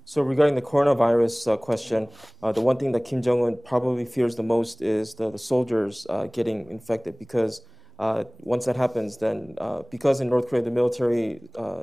So regarding the coronavirus uh, question, uh, the one thing that Kim Jong Un probably fears the most is the, the soldiers uh, getting infected because uh, once that happens, then uh, because in North Korea the military, uh,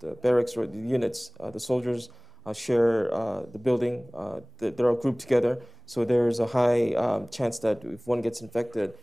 the barracks or the units, the soldiers share the building, they're all grouped together. So there's a high um, chance that if one gets infected,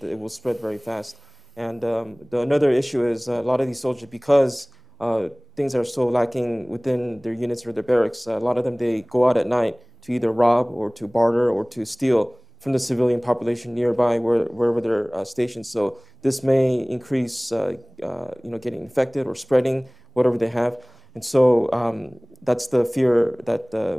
it will spread very fast. And um, the, another issue is a lot of these soldiers, because uh, things are so lacking within their units or their barracks, uh, a lot of them they go out at night to either rob or to barter or to steal from the civilian population nearby where, wherever they're uh, stationed. So this may increase, uh, uh, you know, getting infected or spreading whatever they have. And so um, that's the fear that uh,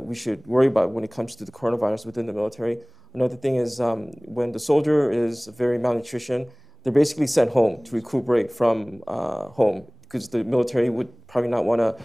we should worry about when it comes to the coronavirus within the military. Another thing is um, when the soldier is very malnutrition, they're basically sent home to recuperate from uh, home because the military would probably not want to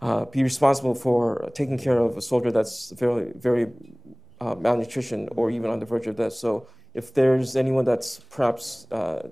uh, be responsible for taking care of a soldier that's very, very uh, malnutrition or even on the verge of death. So if there's anyone that's perhaps uh,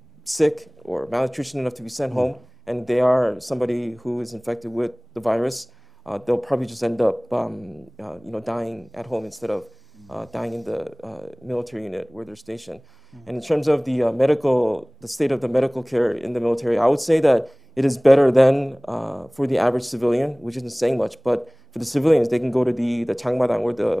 sick or malnutrition enough to be sent home, and they are somebody who is infected with the virus, uh, they'll probably just end up, um, uh, you know, dying at home instead of uh, dying in the uh, military unit where they're stationed. Mm-hmm. And in terms of the uh, medical, the state of the medical care in the military, I would say that it is better than uh, for the average civilian, which isn't saying much. But for the civilians, they can go to the the changmadang or the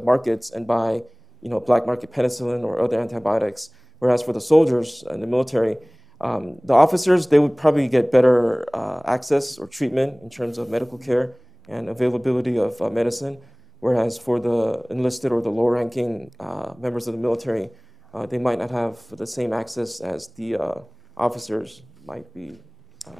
markets and buy, you know, black market penicillin or other antibiotics. Whereas for the soldiers and the military, um, the officers they would probably get better uh, access or treatment in terms of medical care and availability of uh, medicine. Whereas for the enlisted or the lower ranking uh, members of the military, uh, they might not have the same access as the uh, officers might be. Uh,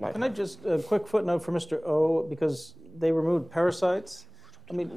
might can have. I just a quick footnote for Mr. O because they removed parasites. I mean,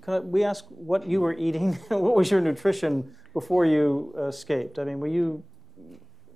can I, we ask what you were eating? what was your nutrition before you escaped? I mean, were you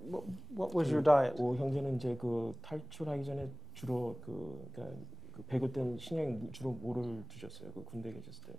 what, what was your diet? 오 형제는 이제 그 탈출하기 전에 주로 그 그러니까 그 배급된 식량이 주로 뭐를 드셨어요? 그 군대 계셨을 때?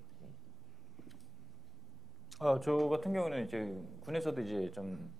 아, 저 같은 경우는 이제 군에서도 이제 좀,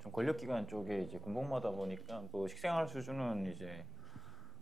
좀 권력기관 쪽에 이제 군복무하다 보니까 뭐 식생활 수준은 이제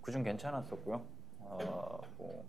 그중 괜찮았었고요. 아, 뭐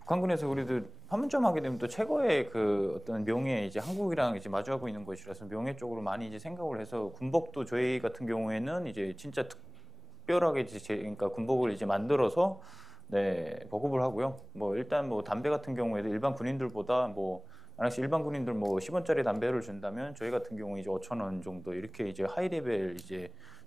북한군에서 그래도 판문점 하게 되면 또 최고의 그 어떤 명예 이제 한국이랑 이제 마주하고 있는 곳이라서 명예 쪽으로 많이 이제 생각을 해서 군복도 저희 같은 경우에는 이제 진짜 특별하게 이제 그러니까 군복을 이제 만들어서 네, 보급을 하고요. 뭐 일단 뭐 담배 같은 경우에도 일반 군인들보다 뭐 만약에 일반 군인들 뭐 10원짜리 담배를 준다면 저희 같은 경우 이제 5천 원 정도 이렇게 이제 하이 레벨 이제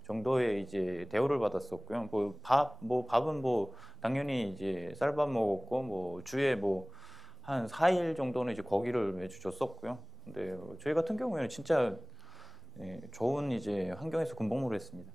정도의 이제 대우를 받았었고요. 뭐 밥, 뭐 밥은 뭐 당연히 이제 쌀밥 먹었고 뭐 주에 뭐 한 4일 정도는 이제 고기를 매주 줬었고요. 근데 어, 저희 같은 경우에는 진짜 예, 좋은 이제 환경에서 군복무를 했습니다.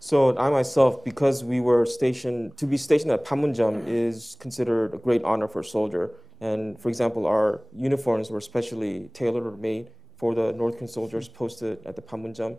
So I myself, because we were stationed to be stationed at Panmunjom is considered a great honor for a soldier. And for example, our uniforms were specially tailored made for the North Korean soldiers posted at the Panmunjom.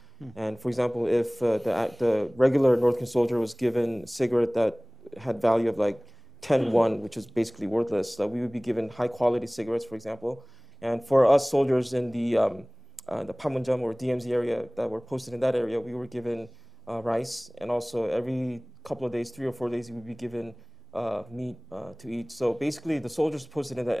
And for example, if uh, the the regular North Korean soldier was given a cigarette that had value of like 10 won, which is basically worthless, that we would be given high quality cigarettes, for example. And for us soldiers in the um, uh, the Panmunjom or DMZ area that were posted in that area, we were given uh, rice, and also every couple of days, three or four days, we would be given uh, meat uh, to eat. So basically, the soldiers posted in that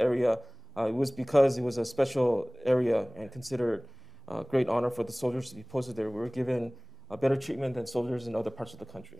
area, uh, it was because it was a special area and considered a great honor for the soldiers to be posted there. We were given a better treatment than soldiers in other parts of the country.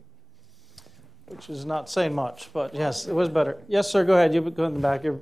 Which is not saying much, but yes, it was better. Yes, sir, go ahead. You go in the back. You're,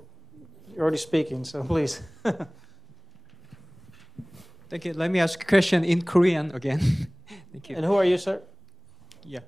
you're already speaking, so please. Thank you. Let me ask a question in Korean again. Thank you. And who are you, sir? Yeah.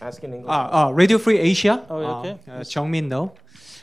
Asking English. 아, 아, Radio Free Asia. Oh, okay. 어, 정민노.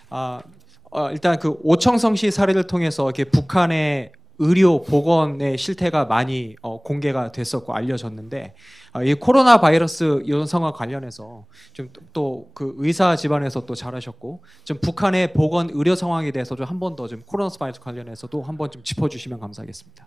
아, 어, 일단 그 오청성 씨 사례를 통해서 이렇게 북한의 의료 보건의 실태가 많이 어, 공개가 됐었고 알려졌는데 어, 이 코로나 바이러스 연성과 관련해서 좀 또 그 의사 집안에서 또 잘하셨고 좀 북한의 보건 의료 상황에 대해서 좀 한 번 더 좀 코로나 바이러스 관련해서도 한번 좀 짚어주시면 감사하겠습니다.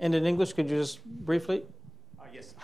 And in English, could you just briefly? yes.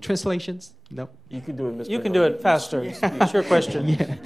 Translations? No. You can do it, Mr. You can do it faster. It's your question. yeah.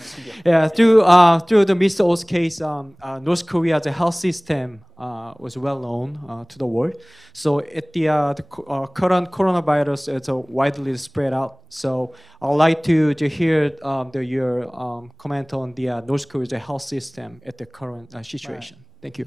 yeah. Through uh, through the Mr. O's case, um, uh, North Korea's health system uh, was well known uh, to the world. So at the, uh, the uh, current coronavirus, it's uh, widely spread out. So I'd like to to hear um, the, your um, comment on the uh, North Korea's health system at the current uh, situation. Thank you.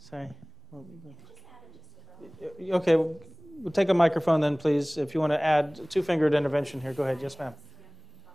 Sorry. Okay, we'll take a microphone then, please. If you want to add two-fingered intervention here, go ahead. Yes, ma'am.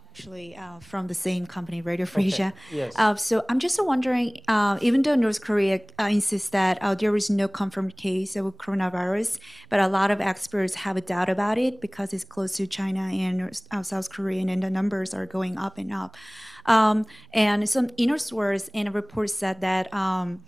actually uh, from the same company, Radio Free Okay, yes. Uh, so I'm just wondering, uh, even though North Korea uh, insists that uh, there is no confirmed case of coronavirus, but a lot of experts have a doubt about it because it's close to China and uh, South Korea, and the numbers are going up and up. Um, and some inner source in a report said that. Um,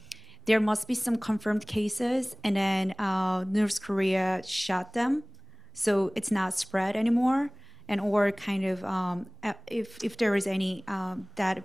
there must be some confirmed cases, and then uh, North Korea shut them, so it's not spread anymore. And or kind of um, if if there is any um, that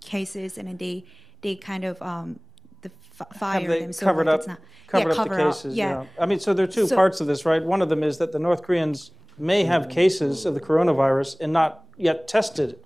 cases, and then they they kind of um, the f- fire them. So covered like up, it's not, covered yeah, up cover the cases? yeah. I mean, so there are two So- parts of this, right? One of them is that the North Koreans may have cases of the coronavirus and not yet tested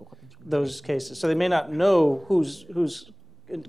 those cases. So they may not know who's who's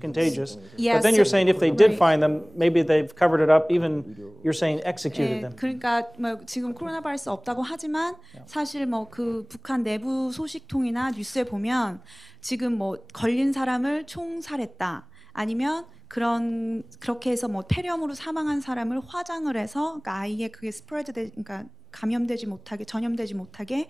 contagious. Yeah, but then you're saying if they did find them, maybe they've covered it up. Even you're saying executed 네, them. 그러니까 뭐 지금 코로나 바이러스 없다고 하지만 사실 뭐 그 북한 내부 소식통이나 뉴스에 보면 지금 뭐 걸린 사람을 총살했다 아니면 그런 그렇게 해서 뭐 폐렴으로 사망한 사람을 화장을 해서 그러니까 아예 그게 스프레드 되 그러니까 감염되지 못하게 전염되지 못하게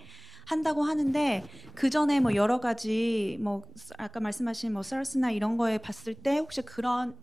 한다고 하는데 그 전에 뭐 여러 가지 뭐 아까 말씀하신 뭐 사르스나 이런 거에 봤을 때 혹시 그런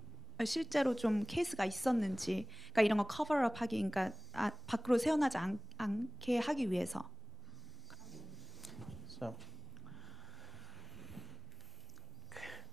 실제로 좀 케이스가 있었는지 그러니까 이런 거 커버업 하기 그러니까 아, 밖으로 새어나지 않, 않게 하기 위해서 So.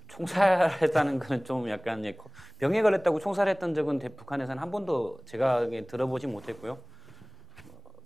총살했다는 거는 좀 약간 예, 병에 걸렸다고 총살했던 적은 대- 북한에서는 한 번도 제가 예, 들어보지 못했고요.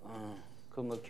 어, 그뭐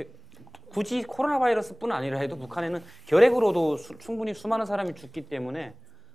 굳이 코로나 바이러스뿐 아니라 해도 북한에는 결핵으로도 수- 충분히 수많은 사람이 죽기 때문에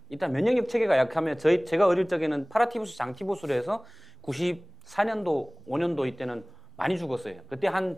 일단 면역력 체계가 약하면 저희 제가 어릴 적에는 파라티부스 장티부스로 해서 94년도 5년도 이때는 많이 죽었어요. 그때 한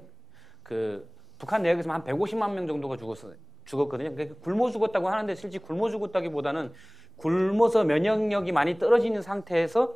그 북한 내역에서 한 150만 명 정도가 죽었어요. 죽었거든요. 그러니까 굶어 죽었다고 하는데 실제 굶어 죽었다기보다는 굶어서 면역력이 많이 떨어지는 상태에서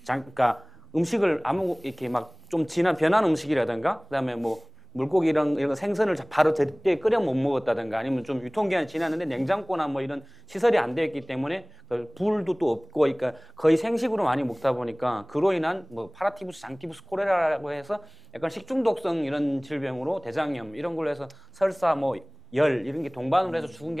장, 그러니까 음식을 아무 이렇게 막 좀 진한 변한 음식이라든가 그다음에 뭐 물고기 이런 이런 생선을 자- 바로 제때 끓여 못 먹었다든가 아니면 좀 유통기한이 지났는데 냉장고나 뭐 이런 시설이 안 되어 있기 때문에 그 불도 또 없고 그러니까 거의 생식으로 많이 먹다 보니까 그로 인한 뭐 파라티부스, 장티부스 코레라라고 해서 약간 식중독성 이런 질병으로 대장염 이런 걸로 해서 설사 뭐 열 이런 게 동반으로 해서 죽은 게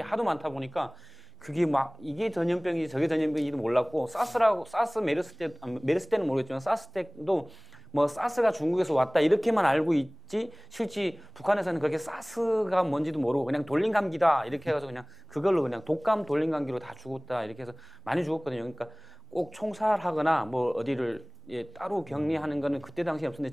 하도 많다 보니까 그게 막 이게 전염병이지 저게 전염병인지도 몰랐고 사스라고 사스 메르스 때 아, 메르스 때는 모르겠지만 사스 때도 뭐 사스가 중국에서 왔다 이렇게만 알고 있지 실제 북한에서는 그렇게 사스가 뭔지도 모르고 그냥 돌린 감기다 이렇게 해가지고 그냥 그걸로 그냥 독감 돌린 감기로 다 죽었다 이렇게 해서 많이 죽었거든요. 그러니까 꼭 총살하거나 뭐 어디를 예, 따로 격리하는 거는 그때 당시에 없었는데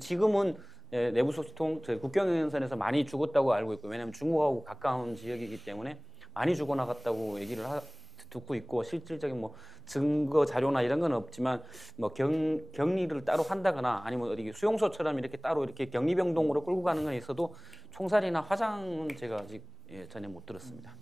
지금은 예, 내부 소통 저희 국경연선에서 많이 죽었다고 알고 있고 왜냐하면 중국하고 가까운 지역이기 때문에 많이 죽어나갔다고 얘기를 하, 듣고 있고 실질적인 뭐 증거 자료나 이런 건 없지만 뭐 경, 격리를 따로 한다거나 아니면 어디 수용소처럼 이렇게 따로 이렇게 격리병동으로 끌고 가는 건 있어도 총살이나 화장은 제가 아직 예, 전혀 못 들었습니다.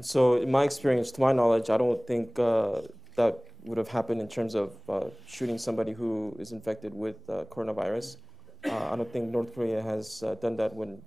So, in my experience, to my knowledge, I don't think uh, that would have happened in terms of uh, shooting somebody who is infected with uh, coronavirus. Uh, I don't think North Korea has uh, done that when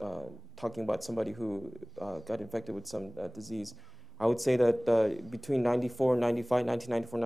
uh, talking about somebody who uh, got infected with some uh, disease. I would say that uh, between 94 and 95, 1994,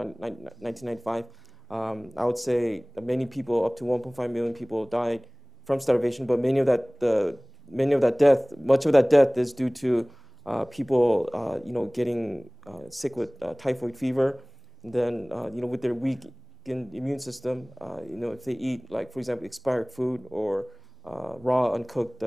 1995, um, I would say many people, up to 1.5 million people, died from starvation. But many of that, uh, many of that death, much of that death is due to uh, people, uh, you know, getting uh, sick with uh, typhoid fever. And then, uh, you know, with their weak immune system, you know, if they eat, like, for example, expired food or raw, uncooked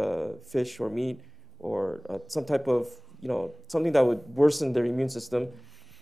fish or meat or some type of, you know, something that would worsen their immune system,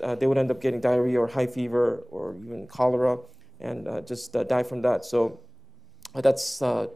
uh, they would end up getting diarrhea or high fever or even cholera and uh, just uh, die from that. So uh, that's, uh,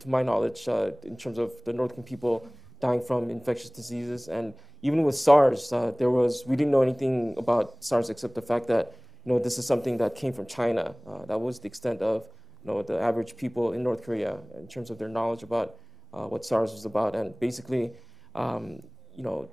to my knowledge, uh, in terms of the North Korean people dying from infectious diseases. And even with SARS, there was we didn't know anything about SARS except the fact that you know this is something that came from China. That was the extent of you know the average people in North Korea in terms of their knowledge about what SARS was about. And basically, um, you know,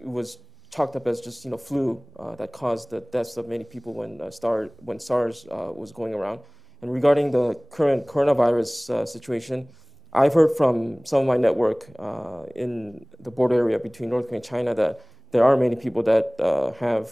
it was chalked up as just you know flu uh, that caused the deaths of many people when uh, star when SARS uh, was going around. And regarding the current coronavirus uh, situation, I've heard from some of my network uh, in the border area between North Korea and China that there are many people that uh, have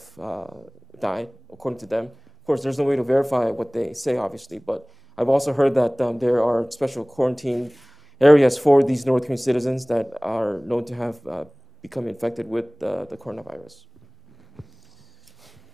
died, according to them. Of course, there's no way to verify what they say, obviously, but I've also heard that um, there are special quarantine areas for these North Korean citizens that are known to have uh, become infected with uh, the coronavirus.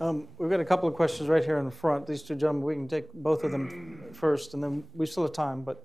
Um, we've got a couple of questions right here in the front. These two gentlemen, we can take both of them first, and then we still have time. But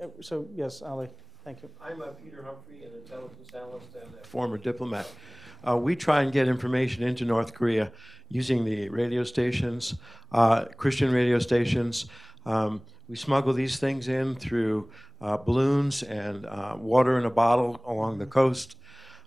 uh, so yes, Ali, thank you. I'm uh, Peter Humphrey, an intelligence analyst and a former diplomat. Uh, we try and get information into North Korea using the radio stations, uh, Christian radio stations. Um, we smuggle these things in through uh, balloons and uh, water in a bottle along the coast.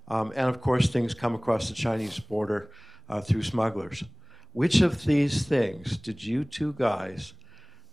Um, and of course, things come across the Chinese border uh, through smugglers. Which of these things did you two guys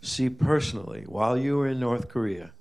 see personally while you were in North Korea?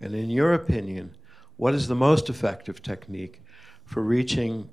And in your opinion, what is the most effective technique for reaching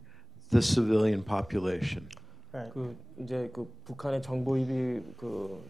the civilian population? 그 이제 그 북한의 정보입이 그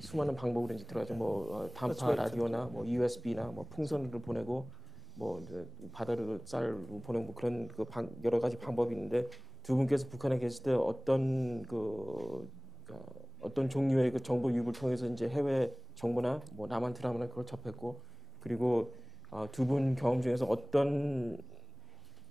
수많은 방법으로 이제 들어가죠. 뭐 어, 단파 라디오나 뭐 USB나 뭐 풍선으로 보내고 뭐 이제 바다로 쌀로 보내고 뭐 그런 그 방, 여러 가지 방법이 있는데 두 분께서 북한에 계실 때 어떤 그 어, 어떤 종류의 그 정보 유입을 통해서 이제 해외 정보나 뭐 남한 드라마나 그걸 접했고 그리고 어, 두분 경험 중에서 어떤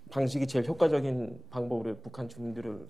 방식이 제일 효과적인 방법으로 북한 주민들을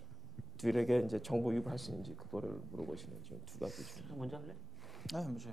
들에게 이제 정보 유입을 할수 있는지 그거를 물어보시는 지금 두 가지 중. 먼저 할래? 네, 먼저.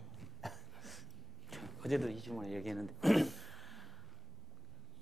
어제도 이 질문을 얘기했는데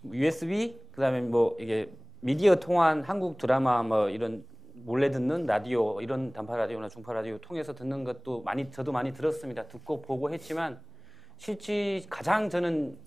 USB 그다음에 뭐 이게 미디어 통한 한국 드라마 뭐 이런 몰래 듣는 라디오 이런 단파 라디오나 중파 라디오 통해서 듣는 것도 많이 저도 많이 들었습니다. 듣고 보고 했지만 실제 가장 저는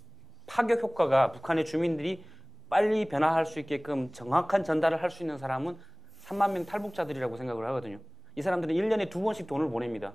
파격 효과가 북한의 주민들이 빨리 변화할 수 있게끔 정확한 전달을 할 수 있는 사람은 3만 명 탈북자들이라고 생각을 하거든요. 이 사람들은 1년에 두 번씩 돈을 보냅니다.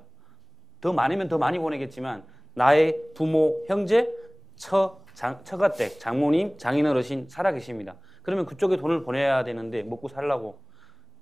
더 많으면 더 많이 보내겠지만 나의 부모, 형제, 처, 장, 처가댁, 장모님, 장인 어르신 살아 계십니다. 그러면 그쪽에 돈을 보내야 되는데 먹고 살라고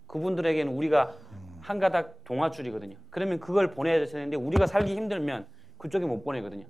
그분들에게는 우리가 한 가닥 동아줄이거든요. 그러면 그걸 보내야 되는데 우리가 살기 힘들면 그쪽에 못 보내거든요.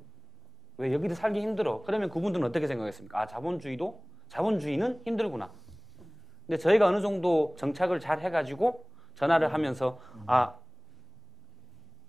왜 여기도 살기 힘들어? 그러면 그분들은 어떻게 생각했습니까? 아 자본주의도 자본주의는 힘들구나. 근데 저희가 어느 정도 정착을 잘 해가지고 전화를 하면서 아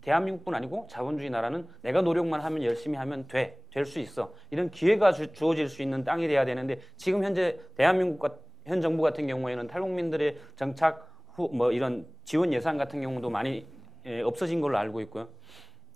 대한민국뿐 아니고 자본주의 나라는 내가 노력만 하면 열심히 하면 돼, 될 수 있어. 이런 기회가 주, 주어질 수 있는 땅이 돼야 되는데 지금 현재 대한민국과 현 정부 같은 경우에는 탈북민들의 정착 후 뭐 이런 지원 예산 같은 경우도 많이 예, 없어진 걸로 알고 있고요.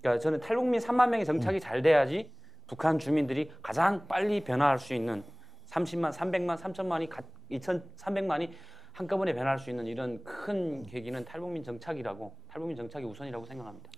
그러니까 저는 탈북민 3만 명이 정착이 잘 돼야지 북한 주민들이 가장 빨리 변화할 수 있는 30만, 300만, 3천만이 2,300만이 한꺼번에 변할 수 있는 이런 큰 계기는 탈북민 정착이라고 탈북민 정착이 우선이라고 생각합니다.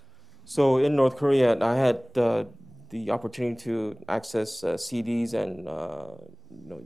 So in North Korea, I had uh, the opportunity to access uh, CDs and uh, you know,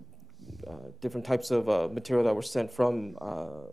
uh, different types of uh, material that were sent from uh,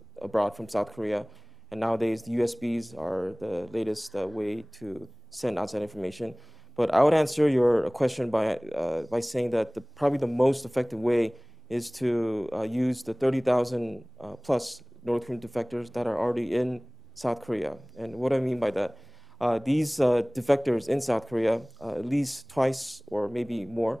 abroad from South Korea. And nowadays, the USBs are the latest uh, way to send outside information. But I would answer your question by, uh, by saying that the, probably the most effective way is to uh, use the 30,000 uh, plus North Korean defectors that are already in South Korea. And what I mean by that, uh, these uh, defectors in South Korea, uh, at least twice or maybe more,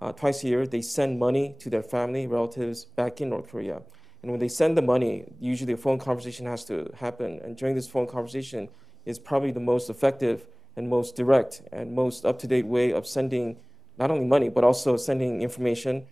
uh, twice a year, they send money to their family, relatives back in North Korea. And when they send the money, usually a phone conversation has to happen. And during this phone conversation is probably the most effective and most direct and most up to date way of sending not only money, but also sending information,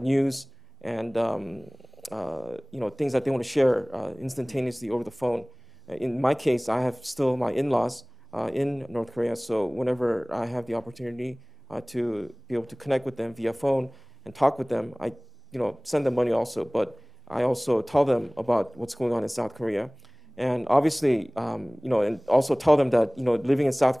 news, and um, uh, you know, things that they want to share uh, instantaneously over the phone. In my case, I have still my in laws uh, in North Korea, so whenever I have the opportunity uh, to be able to connect with them via phone and talk with them, I you know, send them money also, but I also tell them about what's going on in South Korea. And obviously, um, you know, and also tell them that, you know, living in South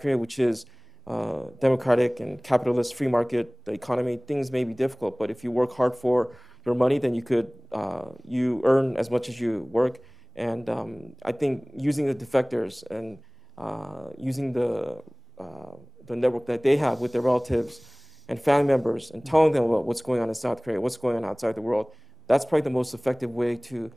Korea, which is uh, democratic and capitalist free market the economy, things may be difficult, but if you work hard for your money, then you could, uh, you earn as much as you work. And um, I think using the defectors and uh, using the, uh, the network that they have with their relatives and family members and telling them about what's going on in South Korea, what's going on outside the world, that's probably the most effective way to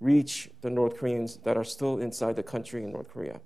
reach the North Koreans that are still inside the country in North Korea.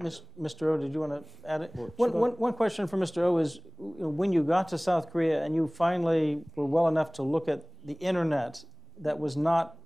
Mis- Mr. O, did you want to add it? Well, One, should I- one, one question for Mr. O is, you know, when you got to South Korea and you finally were well enough to look at the internet that was not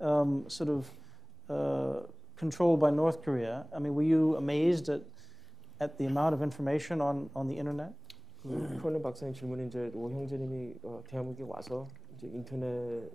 um, sort of uh, controlled by North Korea, I mean, were you amazed at, at the amount of information on, on the internet? 그 프로는 박사님 질문은 이제 오 형제님이 어, 대한민국에 와서 이제 인터넷을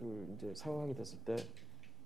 이제 사용하게 됐을 때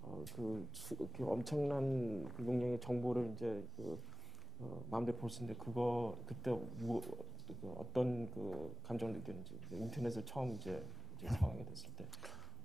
어, 그, 수, 그 엄청난 그 용량의 정보를 이제 그 어, 마음대로 볼 수 있는데 그거 그때 뭐, 그 어떤 그 감정을 느꼈는지 인터넷을 처음 이제, 이제 사용하게 됐을 때.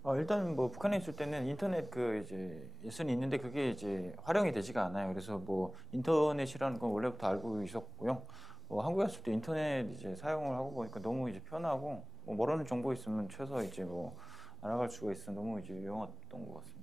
어, 일단 뭐 북한에 있을 때는 인터넷 그 이제 예선이 있는데 그게 이제 활용이 되지가 않아요. 그래서 뭐 인터넷이라는 건 원래부터 알고 있었고요. 어, 한국에 왔을 때 인터넷 이제 사용을 하고 보니까 너무 이제 편하고 뭐 모르는 정보 있으면 최소 이제 뭐 알아갈 수가 있어 너무 이제 유용했던 것 같습니다.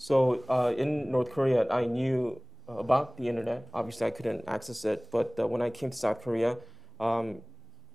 So uh, in North Korea, I knew uh, about the internet. Obviously, I couldn't access it, but uh, when I came to South Korea, um,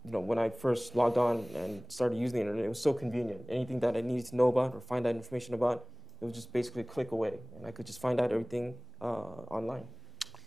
you know, when I first logged on and started using the internet, it was so convenient. Anything that I needed to know about or find out information about, it was just basically a click away, and I could just find out everything uh, online.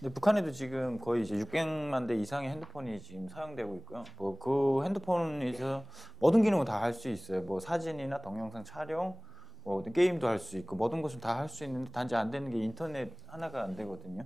근데 북한에도 지금 거의 이제 600만 대 이상의 핸드폰이 지금 사용되고 있고요. 뭐 그 핸드폰에서 모든 기능을 다 할 수 있어요. 뭐 사진이나 동영상 촬영, 뭐 게임도 할 수 있고 모든 것을 다 할 수 있는데 단지 안 되는 게 인터넷 하나가 안 되거든요.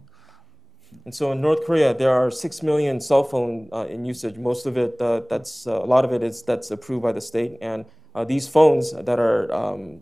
And so in North Korea, there are six million cell phone uh, in usage. Most of it, uh, that's uh, a lot of it is that's approved by the state, and uh, these phones that are um,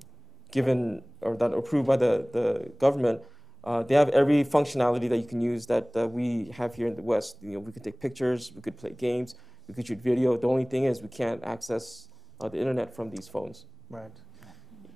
given or that are approved by the the government, uh, they have every functionality that you can use that uh, we have here in the West. You know, we could take pictures, we could play games, we could shoot video. The only thing is we can't access uh, the internet from these phones. Right.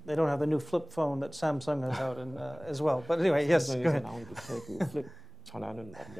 they don't have the new flip phone that Samsung has out in, uh, as well. But anyway, yes, go ahead.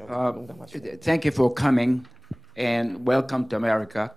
Uh, thank you for coming and welcome to America.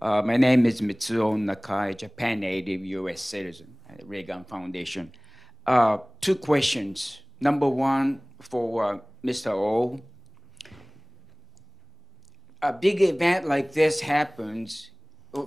Uh, my name is Mitsuo Nakai, Japan native U.S. citizen at Reagan Foundation. Uh, two questions. Number one for uh, Mr. O. A big event like this happens,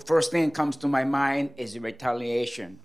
first thing comes to my mind is retaliation.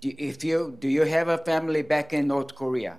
Do, if you do you have a family back in North Korea?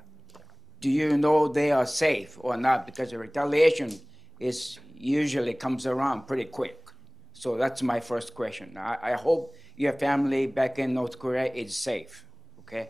do you know they are safe or not? Because the retaliation is usually comes around pretty quick. So that's my first question. I, I hope your family back in North Korea is safe. Okay.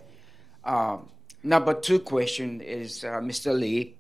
Um, number two question is uh, Mr. Lee.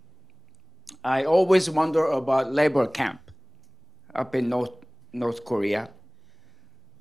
I always wonder about labor camp up in North North Korea.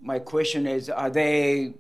My question is: Are they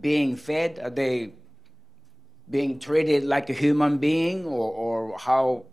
being fed? Are they being treated like a human being or, or how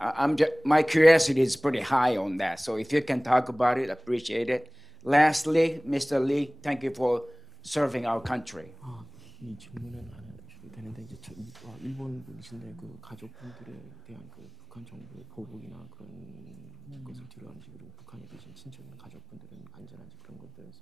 I- I'm just, my curiosity is pretty high on that. So if you can talk about it, appreciate it. Lastly, Mr. Lee, thank you for serving our country. 아, 이 질문은 안 해주셔도 되는데 이제 저, 어, 일본 분이신데 그 가족분들에 대한 그 북한 정부의 보복이나 그런 것을 두려워하는지 그리고 북한에 계신 친척 가족분들은 안전한지 그런 것들에서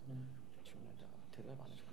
질문을 다 대답 안 하셨고요.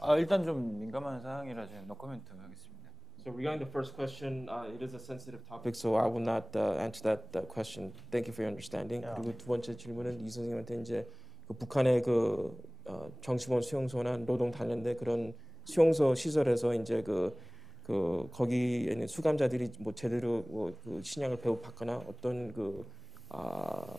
아 일단 좀 민감한 사항이라 제가 노코멘트 하겠습니다. So regarding the first question, uh, it is a sensitive topic, so I will not uh, answer that uh, question. Thank you for your understanding. 그리고 두 번째 질문은 이 선생님한테 이제 그 북한의 그 어, 정치본 수용소나 노동 단련대 그런 수용소 시설에서 이제 그, 그 거기에 있는 수감자들이 뭐 제대로 뭐그 신앙을 배우 받거나 어떤 그 아,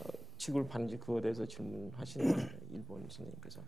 취급을 받는지 그거에 대해서 질문하시는 일본 선생님께서.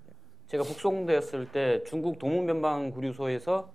제가 북송되었을 때 중국 동문변방 구류소에서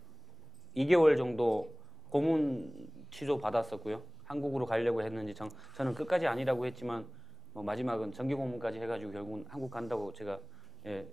2개월 정도 고문 취조 받았었고요. 한국으로 가려고 했는지 정, 저는 끝까지 아니라고 했지만 뭐 마지막은 정기 고문까지 해가지고 결국은 한국 간다고 제가 예,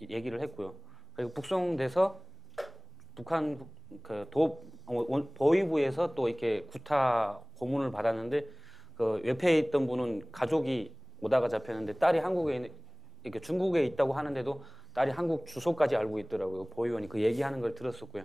얘기를 했고요. 그리고 북송돼서 북한 그 도 보위부에서 또 이렇게 구타 고문을 받았는데 그 옆에 있던 분은 가족이 오다가 잡혔는데 딸이 한국에 이렇게 중국에 있다고 하는데도 딸이 한국 주소까지 알고 있더라고요. 보위원이 그 얘기하는 걸 들었었고요.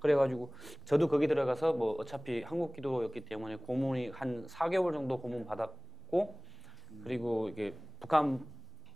그래가지고 저도 거기 들어가서 뭐 어차피 한국 기도였기 때문에 고문이 한 4개월 정도 고문 받았고 그리고 이게 북한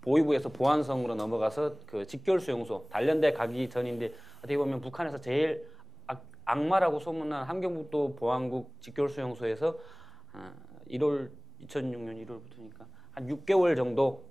보위부에서 보안성으로 넘어가서 그 직결 수용소 단련대 가기 전인데 어떻게 보면 북한에서 제일 악, 악마라고 소문난 함경북도 보안국 직결 수용소에서 아, 1월 2006년 1월부터니까 한 6개월 정도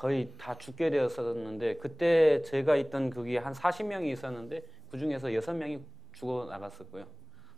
거의 다 죽게 되었었는데 그때 제가 있던 거기에 한 40명이 있었는데 그 중에서 6명이 죽어 나갔었고요.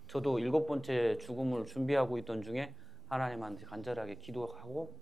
저도 일곱 번째 죽음을 준비하고 있던 중에 하나님한테 간절하게 기도하고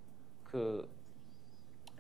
그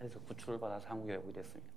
해서 구출을 받아서 한국에 오게 됐습니다.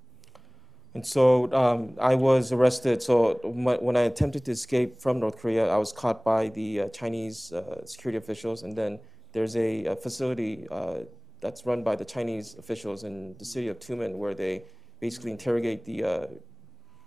And so um, I was arrested. So when I attempted to escape from North Korea, I was caught by the uh, Chinese uh, security officials. And then there's a, a facility uh, that's run by the Chinese officials in the city of Tumen where they basically interrogate the uh,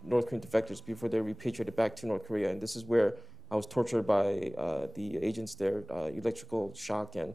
North Korean defectors before they're repatriated back to North Korea. And this is where I was tortured by uh, the agents there, uh, electrical shock and,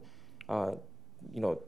you know,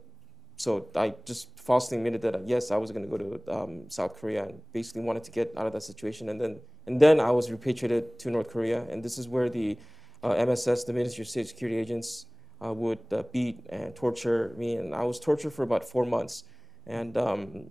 so I just falsely admitted that uh, yes, I was going to go to um, South Korea and basically wanted to get out of that situation. And then and then I was repatriated to North Korea, and this is where the uh, MSS, the Ministry of State Security agents, uh, would uh, beat and torture me, and I was tortured for about four months. And, um,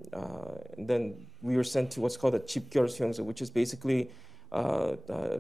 and then we were sent to what's called a Chipgyol which is basically a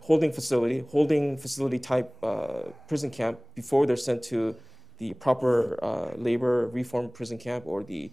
holding facility, holding facility type prison camp before they're sent to the proper labor reform prison camp or the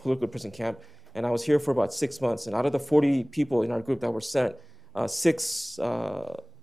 political prison camp. And I was here for about six months. And out of the 40 people in our group that were sent, six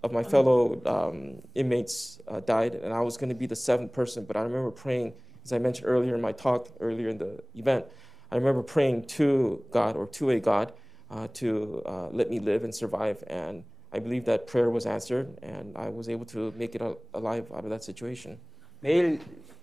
of my fellow um, inmates uh, died. And I was going to be the seventh person. But I remember praying, as I mentioned earlier in my talk, earlier in the event, I remember praying to God or to a God uh, to let me live and survive. And I believe that prayer was answered, and I was able to make it alive out of that situation. 매일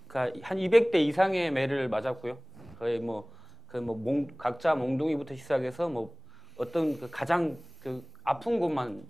그러니까 한 200대 이상의 매를 맞았고요. 거의 뭐 그 뭐 몽, 각자 몽둥이부터 시작해서 뭐 어떤 그 가장 그 아픈 곳만 그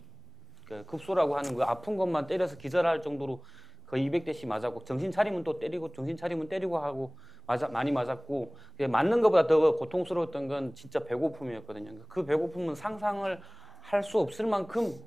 급소라고 하는 그 아픈 것만 때려서 기절할 정도로 거의 200대씩 맞았고 정신 차리면 또 때리고 정신 차리면 때리고 하고 맞아, 많이 맞았고 맞는 것보다 더 고통스러웠던 건 진짜 배고픔이었거든요. 그 배고픔은 상상을 할 수 없을 만큼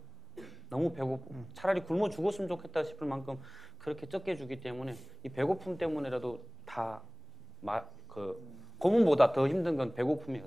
너무 배고프. 차라리 굶어 죽었으면 좋겠다 싶을 만큼 그렇게 적게 주기 때문에 이 배고픔 때문에라도 다그 고문보다 더 힘든 건 같습니다.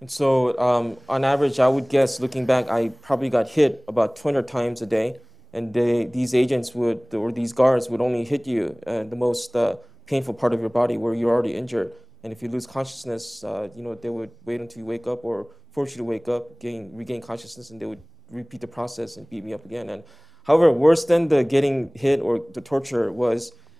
And so, um, on average, I would guess, looking back, I probably got hit about 200 times a day. And they, these agents would, or these guards would only hit you uh, the most uh, painful part of your body where you're already injured. And if you lose consciousness, uh, you know, they would wait until you wake up or force you to wake up, gain, regain consciousness, and they would repeat the process and beat me up again. And However, worse than the getting hit or the torture was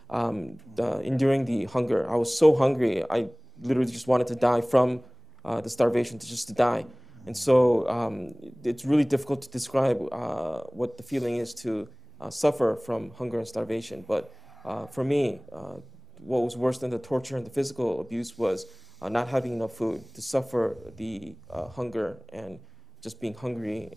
um, the enduring the hunger. I was so hungry, I literally just wanted to die from uh, the starvation, to just to die. And so um, it's really difficult to describe uh, what the feeling is to uh, suffer from hunger and starvation. But uh, for me, uh, what was worse than the torture and the physical abuse was uh, not having enough food, to suffer the hunger and just being hungry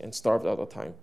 and starved all the time.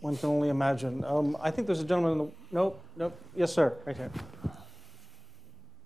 One can only imagine. Um, I think there's a gentleman in the. Nope, nope. Yes, sir, right here.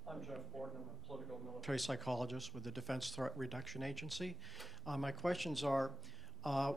I'm Jeff Borden. I'm a political military psychologist with the Defense Threat Reduction Agency. Uh, my questions are uh,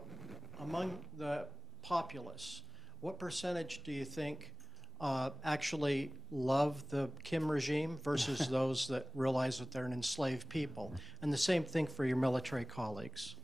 among the populace, what percentage do you think uh, actually love the Kim regime versus those that realize that they're an enslaved people? And the same thing for your military colleagues.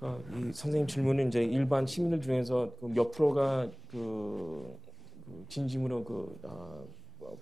어, 이 선생님 질문은 이제 일반 시민들 중에서 그몇 프로가 그, 그 진심으로 그 어, 뭐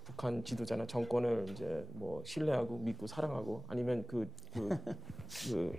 북한 지도자나 정권을 이제 뭐 신뢰하고 믿고 사랑하고 아니면 그, 그, 그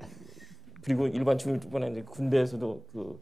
그리고 일반 주민뿐만 아니라 군대에서도 그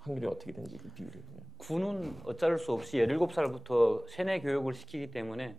확률이 어떻게 되는지 그 비율이. 군은 어쩔 수 없이 17살부터 세뇌 교육을 시키기 때문에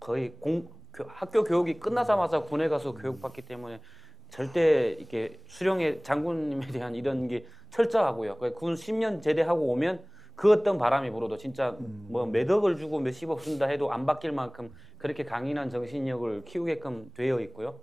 거의 공, 교- 학교 교육이 끝나자마자 군에 가서 교육받기 때문에 절대 이렇게 수령의 장군님에 대한 이런 게 철저하고요. 그러니까 군 10년 제대하고 오면 그 어떤 바람이 불어도 진짜 뭐 매덕을 주고 몇십억 준다 해도 안 바뀔 만큼 그렇게 강인한 정신력을 키우게끔 되어 있고요.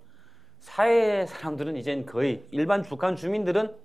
사회 사람들은 이젠 거의 일반 북한 주민들은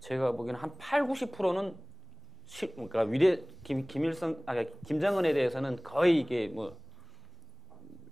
제가 보기에는 한 8, 90%는 시, 그러니까 위대 김, 김일성 아 김정은에 대해서는 거의 이게 뭐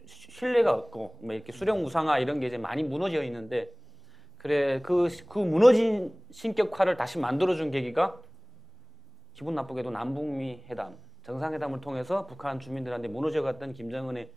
시- 신뢰가 없고 뭐 이렇게 수령 무상화 이런 게 이제 많이 무너져 있는데 그래 그그 무너진 신격화를 다시 만들어 준 계기가 기분 나쁘게도 남북미 회담 정상회담을 통해서 북한 주민들한테 무너져 갔던 김정은의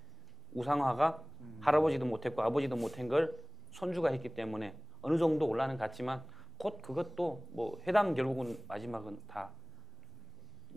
우상화가 할아버지도 못했고 아버지도 못한 걸 손주가 했기 때문에 어느 정도 올라는 갔지만 곧 그것도 뭐 회담 결국은 마지막은 다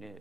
예,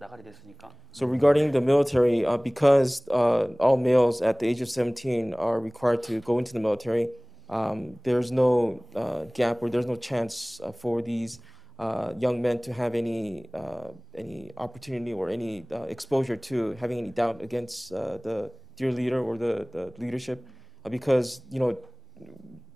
나가리 됐으니까. So regarding the military, uh, because uh, all males at the age of 17 are required to go into the military, um, there's no uh, gap or there's no chance uh, for these uh, young men to have any uh, any opportunity or any uh, exposure to having any doubt against uh, the dear leader or the, the leadership, uh, because you know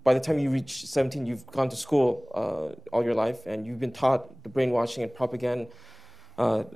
by the time you reach 17, you've gone to school uh, all your life and you've been taught the brainwashing and propaganda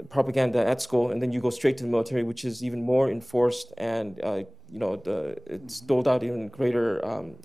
propaganda at school, and then you go straight to the military, which is even more enforced and you know the, it's doled out even greater um,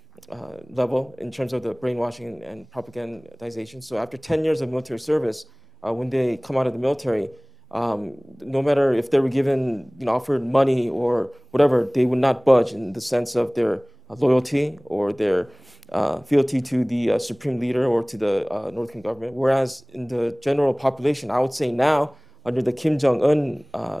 uh, level in terms of the brainwashing and propagandization. So after 10 years of military service, uh, when they come out of the military, um, no matter if they were given, you know, offered money or whatever, they would not budge in the sense of their uh, loyalty or their uh, fealty to the uh, supreme leader or to the uh, North Korean government. Whereas in the general population, I would say now, under the Kim Jong Un uh,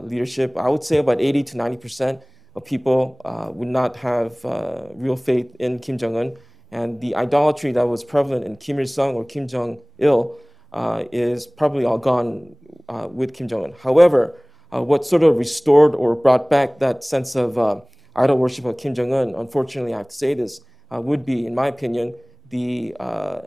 leadership, I would say about 80 to 90 percent people uh, would not have uh, real faith in Kim Jong Un. And the idolatry that was prevalent in Kim Il sung or Kim Jong il uh, is probably all gone uh, with Kim Jong Un. However, uh, what sort of restored or brought back that sense of uh, idol worship of Kim Jong Un, unfortunately, I have to say this, uh, would be, in my opinion, the uh,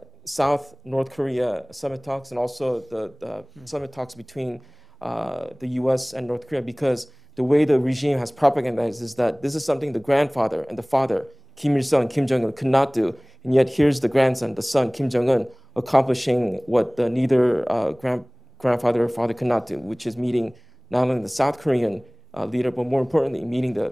South North Korea summit talks and also the, the summit talks between uh, the US and North Korea because the way the regime has propagandized is that this is something the grandfather and the father, Kim Il sung Kim Jong un, could not do. And yet here's the grandson, the son, Kim Jong un, accomplishing what the neither uh, grand, grandfather or father could not do, which is meeting not only the South Korean uh, leader, but more importantly, meeting the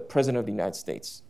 president of the United States.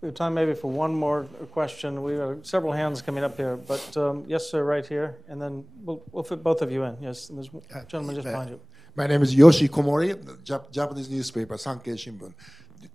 We have time maybe for one more question. We have several hands coming up here, but um, yes, sir, right here, and then we'll, we'll fit both of you in. Yes, and there's a gentleman just behind you. My name is Yoshi Komori, Jap- Japanese newspaper Sankei Shimbun.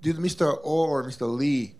Did Mr. O or Mr. Lee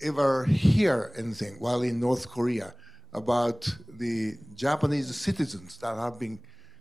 ever hear anything while in North Korea about the Japanese citizens that have been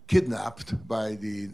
kidnapped by the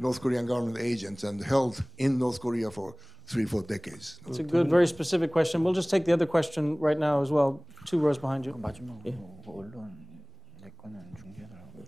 North Korean government agents and held in North Korea for three, four decades? It's a good, very specific question. We'll just take the other question right now as well. Two rows behind you.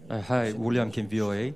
Uh, hi, William Kim, VOA.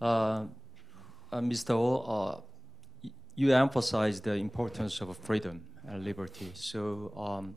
Uh, uh, Mr. O, uh, you emphasize the importance of freedom and liberty. So, um,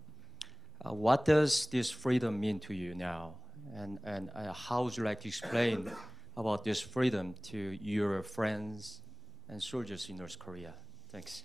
uh, what does this freedom mean to you now? And, and uh, how would you like to explain about this freedom to your friends and soldiers in North Korea? Thanks.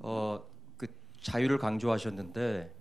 어, 그 자유를 강조하셨는데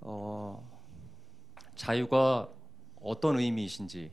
어, 자유가 어떤 의미이신지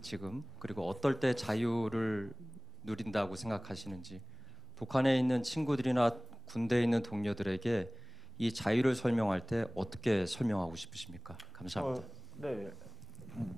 지금 그리고 어떨 때 자유를 누린다고 생각하시는지 북한에 있는 친구들이나 군대에 있는 동료들에게 이 자유를 설명할 때 어떻게 설명하고 싶으십니까? 감사합니다. 어, 네. 음.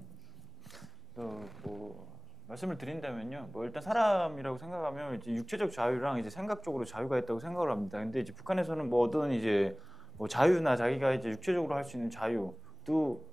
어, 뭐 말씀을 드린다면요. 뭐 일단 사람이라고 생각하면 이제 육체적 자유랑 이제 생각적으로 자유가 있다고 생각을 합니다. 근데 이제 북한에서는 뭐 어떤 이제 뭐 자유나 자기가 이제 육체적으로 할 수 있는 자유도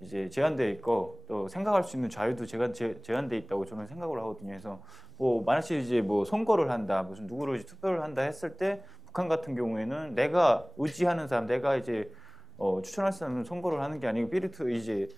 이제 제한돼 있고 또 생각할 수 있는 자유도 제가 제, 제한돼 있다고 저는 생각을 하거든요. 그래서 뭐 만약 이제 뭐 선거를 한다, 무슨 누구를 투표를 한다 했을 때 북한 같은 경우에는 내가 의지하는 사람, 내가 이제 어, 추천할 사람은 선거를 하는 게 아니고 삐르트 이제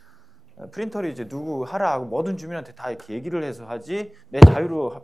프린터를 이제 누구 하라 하고 모든 주민한테 다 이렇게 얘기를 해서 하지 내 자유로 하,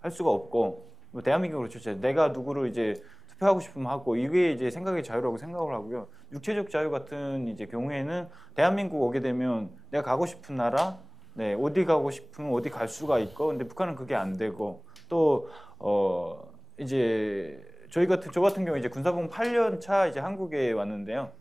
할 수가 없고 뭐 대한민국으로 그렇죠. 내가 누구를 이제 투표하고 싶으면 하고 이게 이제 생각의 자유라고 생각을 하고요. 육체적 자유 같은 이제 경우에는 대한민국 오게 되면 내가 가고 싶은 나라, 네 어디 가고 싶으면 어디 갈 수가 있고, 근데 북한은 그게 안 되고 또 어 이제 저희 같은 저 같은 경우 이제 군사봉 8년 차 이제 한국에 왔는데요.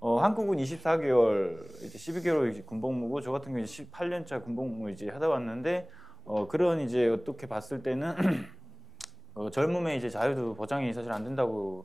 어, 한국은 24개월, 이제 12개월 이제 군복무고 저 같은 경우 이제 18년차 군복무 이제 하다 왔는데 어, 그런 이제 어떻게 봤을 때는 어, 젊음의 이제 자유도 보장이 사실 안 된다고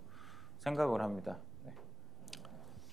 생각을 합니다.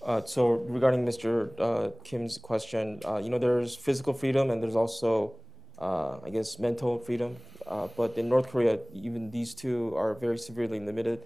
Uh, so regarding Mr. Uh, Kim's question, uh, you know, there's physical freedom and there's also, uh, I guess, mental freedom. Uh, but in North Korea, even these two are very severely limited.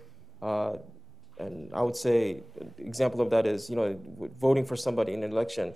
Uh, and I would say, example of that is, you know, voting for somebody in an election.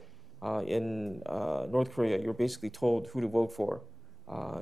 in North Korea, you're basically told who to vote for.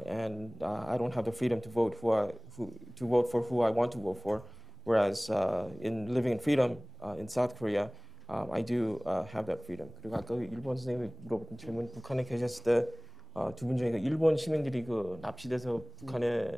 and I don't have the freedom to vote who I, who, to vote for who I want to vote for. Whereas in living in freedom in South Korea, um, I do uh, have that freedom. 그리고 아까 일본 선생님이 물어봤던 질문, 북한에 계셨을 때 어, 두분 중에 그 일본 시민들이 그 납치돼서 북한에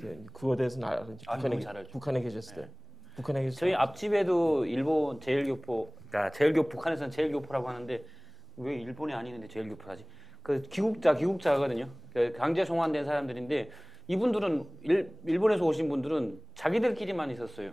그, 그거에 대해서는 알았는지 아, 북한에 너무 잘 알죠. 북한에 계셨을 때 북한에 계셨을 저희 앞집에도 일본 제일교포, 그러니까 제일교 북한에서는 제일교포라고 하는데 왜 일본이 아니는데 제일교포라지? 그 귀국자 귀국자거든요. 그 강제 송환된 사람들인데 이분들은 일, 일본에서 오신 분들은 자기들끼리만 있었어요.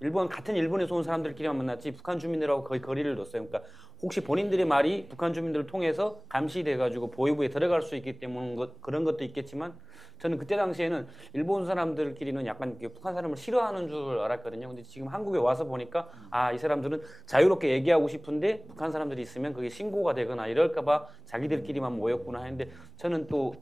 일본 같은 일본에서 온 사람들끼리만 만났지 북한 주민들하고 거의 거리를 뒀어요. 그러니까 혹시 본인들의 말이 북한 주민들을 통해서 감시돼 가지고 보위부에 들어갈 수 있기 때문에 것, 그런 것도 있겠지만 저는 그때 당시에는 일본 사람들끼리는 약간 북한 사람을 싫어하는 줄 알았거든요. 근데 지금 한국에 와서 보니까 아 이 사람들은 자유롭게 얘기하고 싶은데 북한 사람들이 있으면 그게 신고가 되거나 이럴까봐 자기들끼리만 모였구나 했는데 저는 또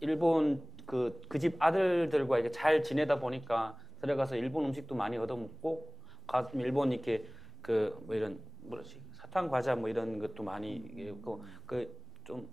일본 그 그 집 아들들과 이게 잘 지내다 보니까 들어가서 일본 음식도 많이 얻어먹고 가 일본 이렇게 그 뭐 이런 뭐지? 사탕 과자 뭐 이런 것도 많이 있고 그좀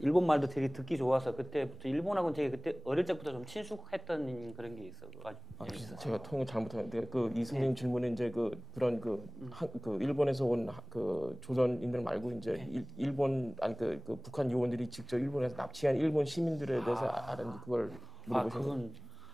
일본 말도 되게 듣기 좋아서 그때부터 일본하고는 되게 그때 어릴 때부터 좀 친숙했던 그런 게 있어. 가지고 아, 제가 통역 잘못했는데 그이 선생님 질문은 이제 그 그런 그, 한, 그 일본에서 온 그 조선인들 말고 이제 일, 일본 아니 그, 그 북한 요원들이 직접 일본에서 납치한 일본 시민들에 대해서 아, 아는지 그걸 아 물어보신 그건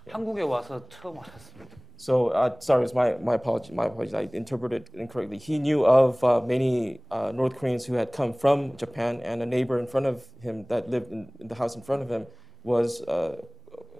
한국에 와서 처음 알았습니다. So uh, sorry, it's my my apology. My apologies. I interpreted incorrectly. He knew of uh, many uh, North Koreans who had come from Japan, and a neighbor in front of him that lived in, in the house in front of him was uh,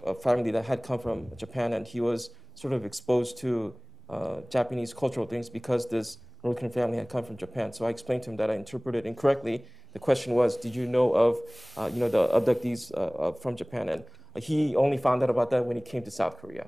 a family that had come from Japan, and he was sort of exposed to uh, Japanese cultural things because this North Korean family had come from Japan. So I explained to him that I interpreted incorrectly. The question was, did you know of uh, you know the abductees from Japan? And he only found out about that when he came to South Korea.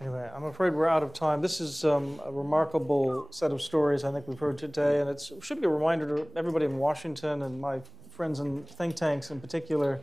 Anyway, I'm afraid we're out of time. This is um, a remarkable set of stories I think we've heard today, and it should be a reminder to everybody in Washington and my friends in think tanks in particular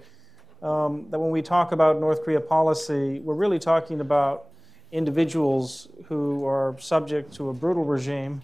um, that when we talk about North Korea policy, we're really talking about individuals who are subject to a brutal regime.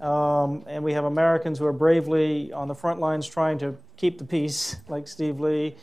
Um, and we have Americans who are bravely on the front lines trying to keep the peace, like Steve Lee,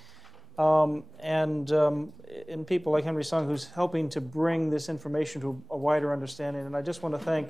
um, and um, and people like Henry Sung, who's helping to bring this information to a wider understanding. And I just want to thank,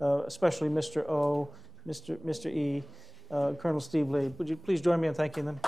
uh, especially Mr. O, Mr. Mr. E, uh, Colonel Steve Lee. Would you please join me in thanking them?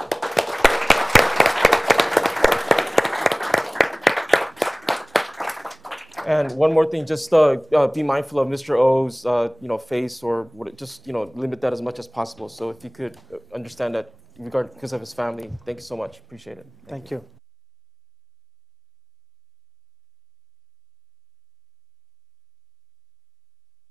And one more thing, just uh, uh, be mindful of Mr. O's, uh, you know, face or just you know, limit that as much as possible. So if you could uh, understand that regard because of his family, thank you so much. Appreciate it. Thank you.